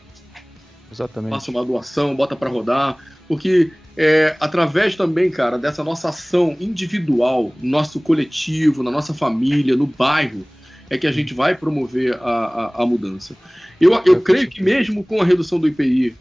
Exatamente. Faça uma doação, bota para rodar, porque é, através também, cara, dessa nossa ação individual, no nosso coletivo, na nossa família, no bairro, é que a gente vai promover a, a, a mudança. Eu, eu creio que mesmo com a redução do IPI,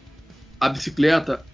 a bicicleta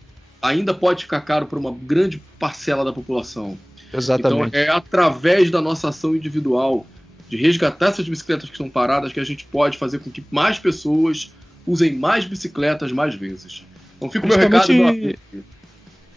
ainda pode ficar caro para uma grande parcela da população. Exatamente. Então é através da nossa ação individual de resgatar essas bicicletas que estão paradas que a gente pode fazer com que mais pessoas usem mais bicicletas mais vezes. Então fica o meu recado.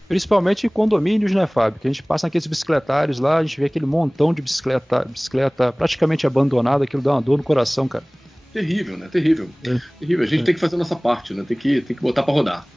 Principalmente em condomínios, né, Fábio? Que a gente passa naqueles bicicletários lá, a gente vê aquele montão de bicicleta, bicicleta praticamente abandonada, aquilo dá uma dor no coração, cara. Terrível, né? Terrível. É. Terrível. A gente é. tem que fazer a nossa parte, né? Tem que, tem que botar para rodar.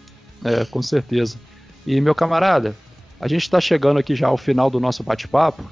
É, com certeza. E, meu camarada, a gente está chegando aqui já ao final do nosso bate-papo.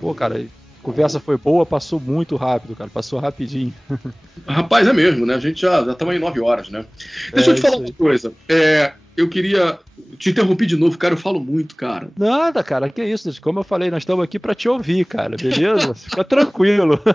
Pô, cara, conversa foi boa, passou muito rápido, cara. Passou rapidinho. Rapaz, é mesmo, né? A gente já estamos em nove horas, né? Deixa é, eu te falar uma coisa. É, eu queria te interromper de novo, cara. Eu falo muito, cara. Nada, cara. Que isso? Como eu falei, nós estamos aqui para te ouvir, cara. Beleza? Fica tranquilo.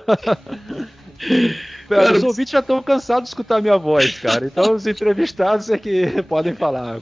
Cara, os ouvintes já estão cansados de escutar minha voz, cara. Então os entrevistados é que podem falar.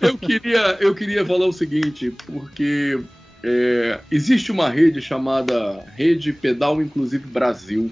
Eu queria, eu queria falar o seguinte, porque é, existe uma rede chamada Rede Pedal Inclusive Brasil.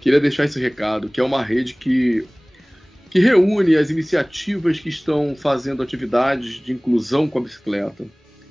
Queria deixar esse recado, que é uma rede que, que reúne as iniciativas que estão fazendo atividades de inclusão com a bicicleta.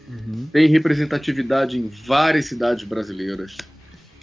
Uhum. Tem representatividade em várias cidades brasileiras.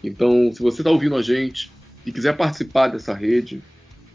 Então, se você está ouvindo a gente e quiser participar dessa rede,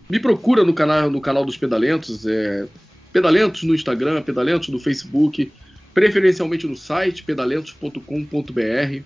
me procura no canal, no canal dos Pedalentos, é, Pedalentos no Instagram, Pedalentos no Facebook, preferencialmente no site pedalentos.com.br,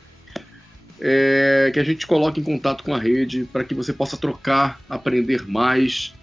é, que a gente coloque em contato com a rede para que você possa trocar, aprender mais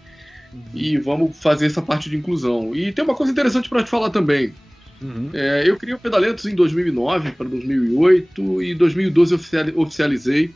uhum. e vamos fazer essa parte de inclusão. E tem uma coisa interessante para te falar também. Uhum. É, eu criei o Pedalentos em 2009 para 2008 e 2012 eu oficializei.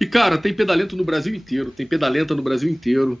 E, cara, tem pedalento no Brasil inteiro, tem pedalenta no Brasil inteiro.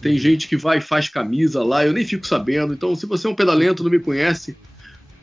Tem gente que vai e faz camisa lá, eu nem fico sabendo. Então, se você é um pedalento não me conhece,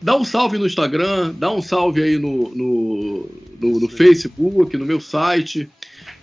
dá um salve no Instagram, dá um salve aí no, no, no, no Facebook, no meu site.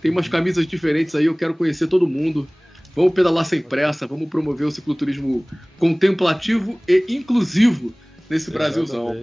Tem umas camisas diferentes aí, eu quero conhecer todo mundo. Vamos pedalar sem pressa, vamos promover o cicloturismo contemplativo e inclusivo nesse Brasilzão.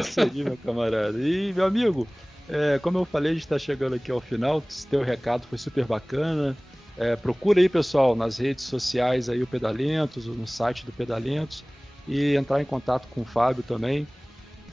Isso aí, meu camarada. E, meu amigo, é, como eu falei, a gente está chegando aqui ao final. Teu recado foi super bacana. É, procura aí, pessoal, nas redes sociais aí o Pedalentos, no site do Pedalentos e entrar em contato com o Fábio também,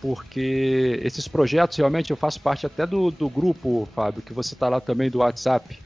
porque esses projetos realmente eu faço parte até do, do grupo, Fábio, que você está lá também do WhatsApp.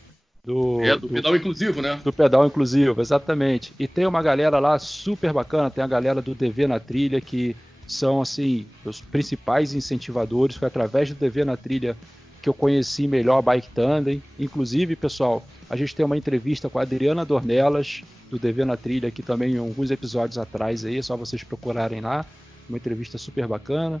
Do, é, do, do, pedal inclusivo, né? Do pedal inclusivo, exatamente. E tem uma galera lá super bacana, tem a galera do DV na Trilha que são assim os principais incentivadores. Foi através do DV na trilha que eu conheci melhor a Bike Tandem. Inclusive, pessoal, a gente tem uma entrevista com a Adriana Dornelas do DV na trilha aqui também em alguns episódios atrás aí, é só vocês procurarem lá. Uma entrevista super bacana.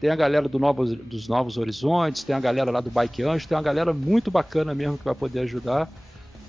Tem a galera do Novos, dos Novos Horizontes, tem a galera lá do Bike Anjo, tem uma galera muito bacana mesmo que vai poder ajudar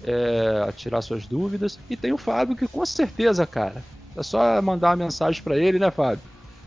é, a tirar suas dúvidas. E tem o Fábio que com certeza, cara, é só mandar uma mensagem para ele, né, Fábio?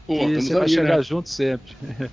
Pô, e você vai chegar né? junto sempre.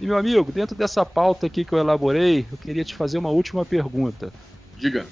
e meu amigo, dentro dessa pauta aqui que eu elaborei, eu queria te fazer uma última pergunta. Diga.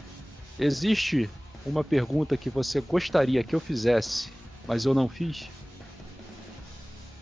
Existe uma pergunta que você gostaria que eu fizesse, mas eu não fiz?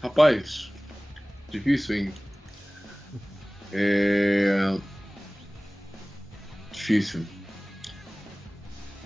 Rapaz, difícil, hein? É. Difícil.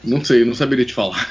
Não sei, não saberia te falar.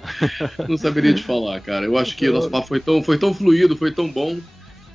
não saberia te falar, cara. Eu acho que o nosso papo foi tão, foi tão fluido, foi tão bom,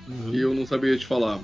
uhum. que eu não saberia te falar.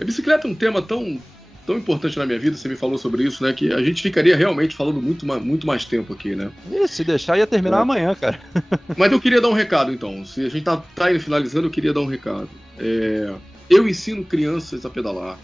A bicicleta é um tema tão, tão importante na minha vida, você me falou sobre isso, né? Que a gente ficaria realmente falando muito, muito mais tempo aqui, né? E se deixar, ia terminar é. amanhã, cara. Mas eu queria dar um recado, então. Se a gente tá, tá indo finalizando, eu queria dar um recado. É, eu ensino crianças a pedalar.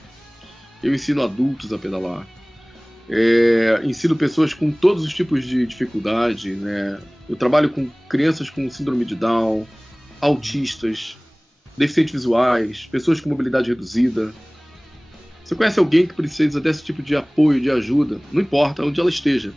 Eu ensino adultos a pedalar. É, ensino pessoas com todos os tipos de dificuldade, né? Eu trabalho com crianças com síndrome de Down, autistas, deficientes visuais, pessoas com mobilidade reduzida. Você conhece alguém que precisa desse tipo de apoio, de ajuda? Não importa onde ela esteja.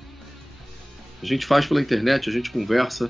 A gente faz pela internet, a gente conversa.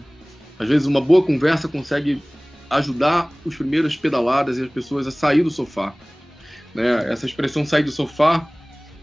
Às vezes uma boa conversa consegue ajudar os primeiros pedaladas e as pessoas a sair do sofá. Né? Essa expressão sair do sofá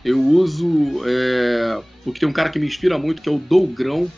eu uso é, porque tem um cara que me inspira muito, que é o Dougrão.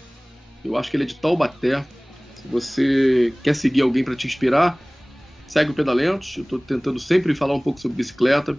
Eu acho que ele é de Taubaté. Se você quer seguir alguém para te inspirar, segue o Pedalentos. Eu estou tentando sempre falar um pouco sobre bicicleta.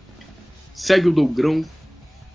Segue o Dougrão.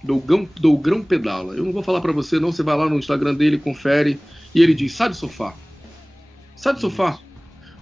Dougrão, Dougrão Pedala. Eu não vou falar para você, não. Você vai lá no Instagram dele, confere. E ele diz: sai do sofá. Sai do sofá.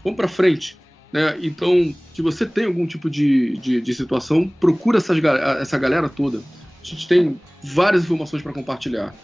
Vamos para frente. Né? Então, se você tem algum tipo de, de, de situação, procura essas, essa galera toda a gente tem várias informações para compartilhar.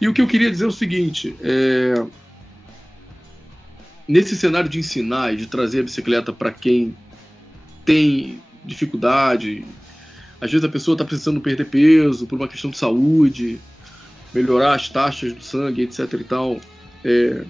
E o que eu queria dizer é o seguinte: é... nesse cenário de ensinar e de trazer a bicicleta para quem tem dificuldade, às vezes a pessoa está precisando perder peso por uma questão de saúde, melhorar as taxas do sangue, etc. e tal. É...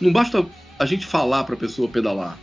Não basta a gente falar para a pessoa pedalar.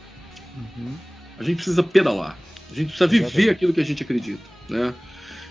Uhum. A gente precisa pedalar. A gente precisa viver Exatamente. aquilo que a gente acredita, né?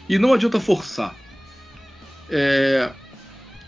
E não adianta forçar. É,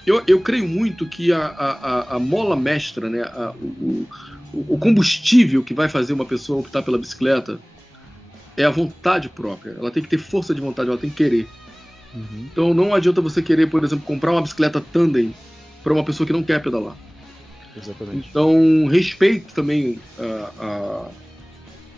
eu, eu, creio muito que a, a, a mola mestra, né, a, o, o, combustível que vai fazer uma pessoa optar pela bicicleta é a vontade própria. Ela tem que ter força de vontade, ela tem que querer. Uhum. Então não adianta você querer, por exemplo, comprar uma bicicleta tandem para uma pessoa que não quer pedalar. Exatamente. Então respeito também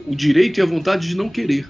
o direito e a vontade de não querer.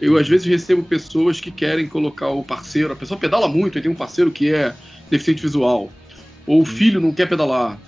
Eu às vezes recebo pessoas que querem colocar o parceiro, a pessoa pedala muito e tem um parceiro que é deficiente visual, ou o filho não quer pedalar.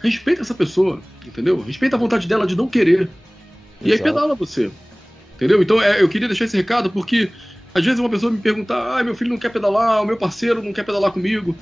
Respeita essa pessoa, entendeu? Respeita a vontade dela de não querer. Exato. E aí pedala você. Entendeu? Então é, eu queria deixar esse recado porque às vezes uma pessoa me pergunta: ah, meu filho não quer pedalar, o meu parceiro não quer pedalar comigo.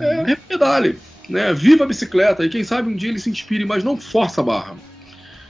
É, pedale, né? Viva a bicicleta e quem sabe um dia ele se inspire, mas não força a barra.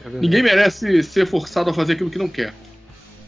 É Ninguém merece ser forçado a fazer aquilo que não quer.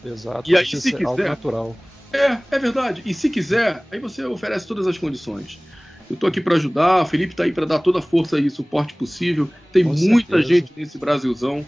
Exato. E aí, se quiser. natural. É, é verdade. E se quiser, aí você oferece todas as condições. Eu estou aqui para ajudar, o Felipe está aí para dar toda a força e suporte possível. Tem Com muita certeza. gente nesse Brasilzão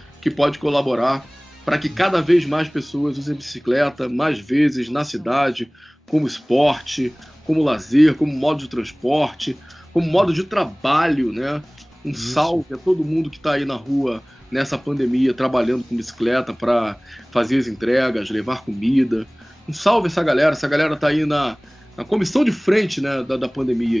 que pode colaborar. Para que cada vez mais pessoas usem bicicleta mais vezes na cidade, como esporte, como lazer, como modo de transporte, como modo de trabalho, né? Um salve a todo mundo que está aí na rua nessa pandemia trabalhando com bicicleta para fazer as entregas, levar comida. Um salve essa galera, essa galera está aí na, na comissão de frente né, da, da pandemia.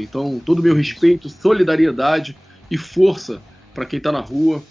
Então, todo o meu respeito, solidariedade e força para quem está na rua.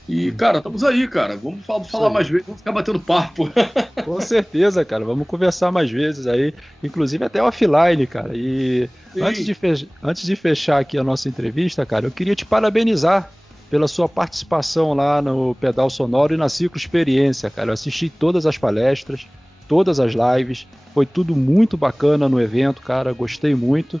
E, cara, estamos aí, cara. Vamos falar, falar mais vezes, vamos ficar batendo papo. Com certeza, cara. Vamos conversar mais vezes aí, inclusive até offline, cara. E antes de, antes de fechar aqui a nossa entrevista, cara, eu queria te parabenizar pela sua participação lá no Pedal Sonoro e na Ciclo Experiência, cara. Eu assisti todas as palestras, todas as lives. Foi tudo muito bacana no evento, cara. Gostei muito.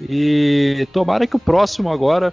E tomara que o próximo agora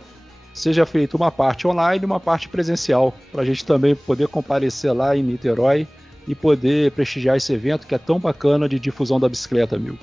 seja feita uma parte online e uma parte presencial, para a gente também poder comparecer lá em Niterói e poder prestigiar esse evento que é tão bacana de difusão da bicicleta, amigo.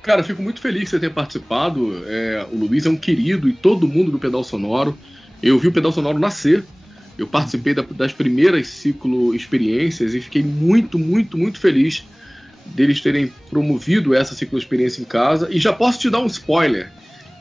Cara, fico muito feliz que você tenha participado. É, o Luiz é um querido e todo mundo do Pedal Sonoro. Eu vi o Pedal Sonoro nascer. Eu participei da, das primeiras ciclo experiências e fiquei muito, muito, muito feliz deles terem promovido essa ciclo experiência em casa. E já posso te dar um spoiler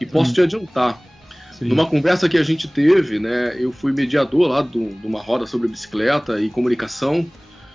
e posso hum. te adiantar. Sim. Numa conversa que a gente teve, né, eu fui mediador lá de uma roda sobre bicicleta e comunicação,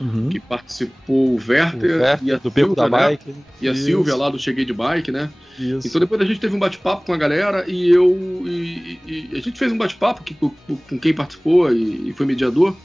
uhum. que participou o Werther, o Werther e a do Silvia, da né, Bike. E a Isso. Silvia lá do Cheguei de Bike, né? Isso. Então depois a gente teve um bate-papo com a galera e eu e, e, a gente fez um bate-papo com, com, quem participou e, e foi mediador.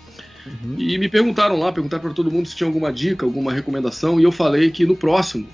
Uhum. E me perguntaram lá, perguntaram para todo mundo se tinha alguma dica, alguma recomendação, e eu falei que no próximo,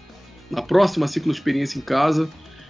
na próxima ciclo experiência em casa,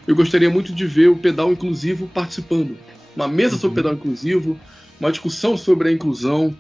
eu gostaria muito de ver o pedal inclusivo participando. Uma mesa uhum. sobre pedal inclusivo, uma discussão sobre a inclusão.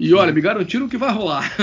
E olha, me garantiram que vai rolar.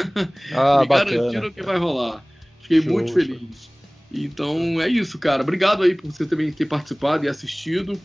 Ah, me bacana. garantiram que vai rolar. Fiquei show, muito feliz. Show. Então é isso, cara. Obrigado aí por você também ter participado e assistido.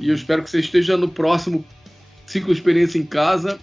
E eu espero que você esteja no próximo ciclo experiência em casa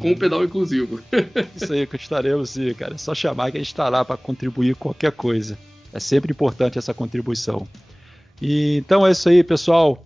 com o uhum. pedal inclusivo. Isso aí que estaremos, cara. É só chamar que a gente está lá para contribuir com qualquer coisa. É sempre importante essa contribuição. E, então é isso aí, pessoal.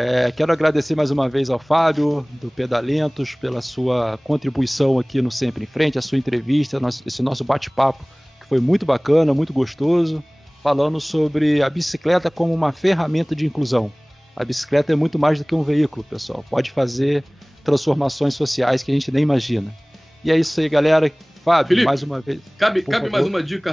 É, quero agradecer mais uma vez ao Fábio, do Pedalentos, pela sua contribuição aqui no Sempre em Frente, a sua entrevista, esse nosso bate-papo, que foi muito bacana, muito gostoso, falando sobre a bicicleta como uma ferramenta de inclusão. A bicicleta é muito mais do que um veículo, pessoal. Pode fazer transformações sociais que a gente nem imagina. E é isso aí, galera. Fábio, Felipe, mais uma vez. Cabe, cabe mais uma dica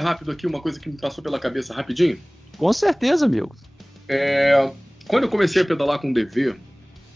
rápida aqui, uma coisa que me passou pela cabeça rapidinho? Com certeza, amigo. É, quando eu comecei a pedalar com DV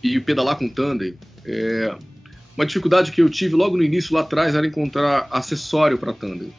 e pedalar com Tandem, é, uma dificuldade que eu tive logo no início lá atrás era encontrar acessório para Tandem.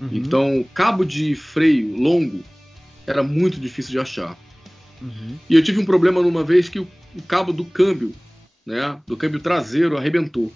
Uhum. Então, cabo de freio longo era muito difícil de achar. Uhum. E eu tive um problema numa vez que o, o cabo do câmbio, né, do câmbio traseiro arrebentou.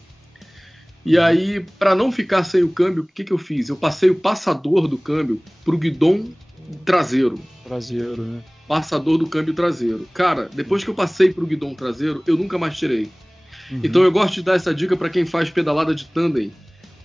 E uhum. aí, para não ficar sem o câmbio, o que, que eu fiz? Eu passei o passador do câmbio pro guidão traseiro. Traseiro, né? Passador do câmbio traseiro. Cara, depois que eu passei para o guidão traseiro, eu nunca mais tirei. Uhum. Então eu gosto de dar essa dica para quem faz pedalada de tandem,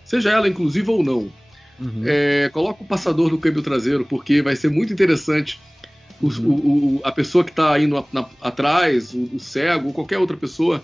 seja ela inclusiva ou não. Uhum. É, coloca o passador do câmbio traseiro, porque vai ser muito interessante o, uhum. o, o, a pessoa que está indo a, na, atrás, o, cego, ou qualquer outra pessoa,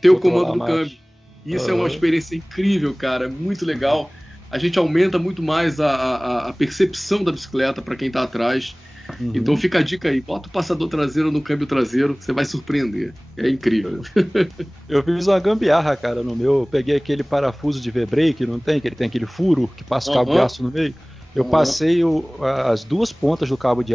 ter o comando do câmbio. Isso é uma experiência incrível, cara, muito legal. A gente aumenta muito mais a, a, a percepção da bicicleta para quem está atrás. Uhum. Então fica a dica aí, bota o passador traseiro no câmbio traseiro, você vai surpreender. É incrível. Eu fiz uma gambiarra, cara, no meu. Eu peguei aquele parafuso de V-brake, não tem? Que ele tem aquele furo que passa o cabo uhum. de aço no meio. Eu uhum. passei o, as duas pontas do cabo de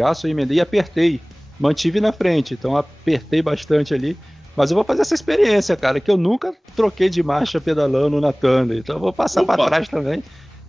aço, eu emendei e apertei. Mantive na frente, então apertei bastante ali. Mas eu vou fazer essa experiência, cara, que eu nunca troquei de marcha pedalando na Thunder. Então eu vou passar para trás também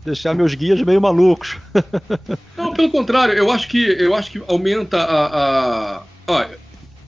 deixar meus guias meio malucos. Não, pelo contrário, eu acho que eu acho que aumenta a. a... Ó,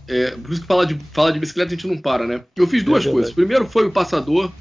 é, por isso que falar de, falar de bicicleta a gente não para, né? Eu fiz duas é coisas. Primeiro foi o passador,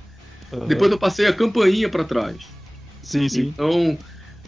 uhum. depois eu passei a campainha para trás. Sim, sim. Então,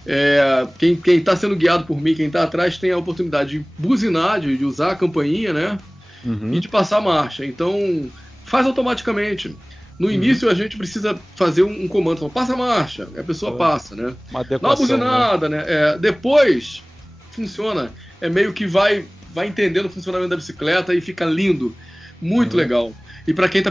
é, quem, quem tá sendo guiado por mim, quem está atrás, tem a oportunidade de buzinar, de, de usar a campainha, né? Uhum. E de passar a marcha. Então, faz automaticamente. No uhum. início a gente precisa fazer um, um comando, passa a marcha, a pessoa é. passa, né? Uma Dá uma buzinada, né? né? É, depois funciona, é meio que vai vai entendendo o funcionamento da bicicleta e fica lindo, muito uhum. legal. E para quem tá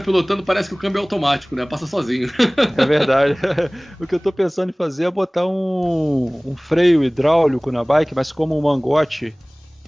pilotando, parece que o câmbio é automático, né? Passa sozinho. É verdade. o que eu tô pensando em fazer é botar um, um freio hidráulico na bike, mas como um mangote.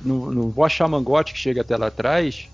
Não, vou achar mangote que chega até lá atrás.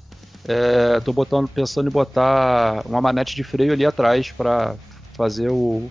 É, tô botando, pensando em botar uma manete de freio ali atrás para fazer o,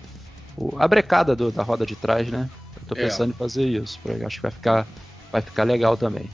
o, a brecada do, da roda de trás, né? Eu tô é. pensando é. em fazer isso. Acho que vai ficar, vai ficar legal também.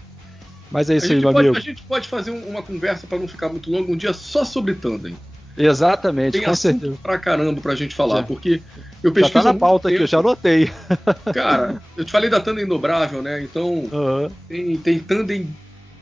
Mas é isso aí, meu pode, amigo. A gente pode fazer uma conversa para não ficar muito longo um dia só sobre tandem. Exatamente, Tem com certeza. pra caramba pra gente falar, já. porque eu pesquiso. Já tá na pauta aqui, eu já anotei. Cara, eu te falei da tandem dobrável, né? Então, uhum. tem, tem tandem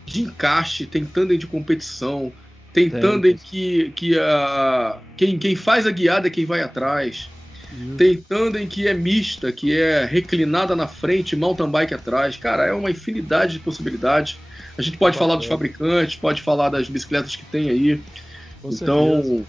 de encaixe, tem tandem de competição, tem, tem. tandem que, que a, quem, quem faz a guiada é quem vai atrás. Isso. Tem tandem que é mista, que é reclinada na frente, mountain bike atrás. Cara, é uma infinidade de possibilidades. A gente pode falar dos fabricantes, pode falar das bicicletas que tem aí. Com então, certeza.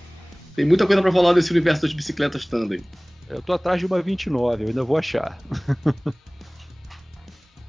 tem muita coisa para falar desse universo das bicicletas tandem. Eu tô atrás de uma 29, eu ainda vou achar.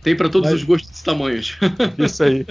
Tem para todos Mas... os gostos e tamanhos. Isso aí.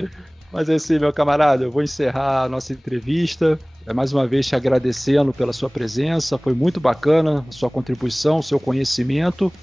Mas é assim, meu camarada, eu vou encerrar a nossa entrevista. É mais uma vez te agradecendo pela sua presença, foi muito bacana a sua contribuição, o seu conhecimento.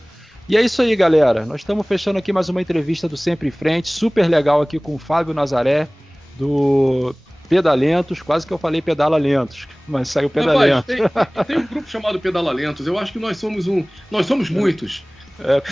E é isso aí, galera. Nós estamos fechando aqui mais uma entrevista do Sempre em Frente, super legal aqui com o Fábio Nazaré, do Pedalentos. Quase que eu falei Pedala Lentos, mas saiu Pedalentos. Tem, tem um grupo chamado Pedala Lentos. Eu acho que nós somos um. Nós somos muitos. É,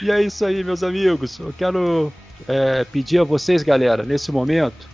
e é isso aí, meus amigos. Eu quero é, pedir a vocês, galera, nesse momento,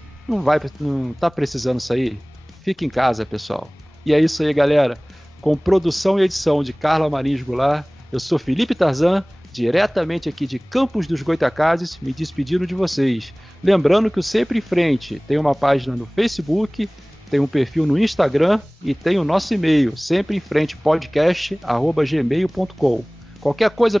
não vai, não tá precisando sair? Fique em casa, pessoal. E é isso aí, galera com produção e edição de Carla Marins Goulart. Eu sou Felipe Tarzan, diretamente aqui de Campos dos Goitacazes, me despedindo de vocês. Lembrando que o Sempre em Frente tem uma página no Facebook, tem um perfil no Instagram e tem o nosso e-mail, sempre em frente podcast@gmail.com. Qualquer coisa,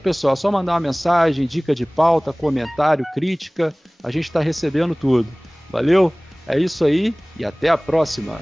pessoal, é só mandar uma mensagem, dica de pauta, comentário, crítica, a gente está recebendo tudo. Valeu? É isso aí e até a próxima.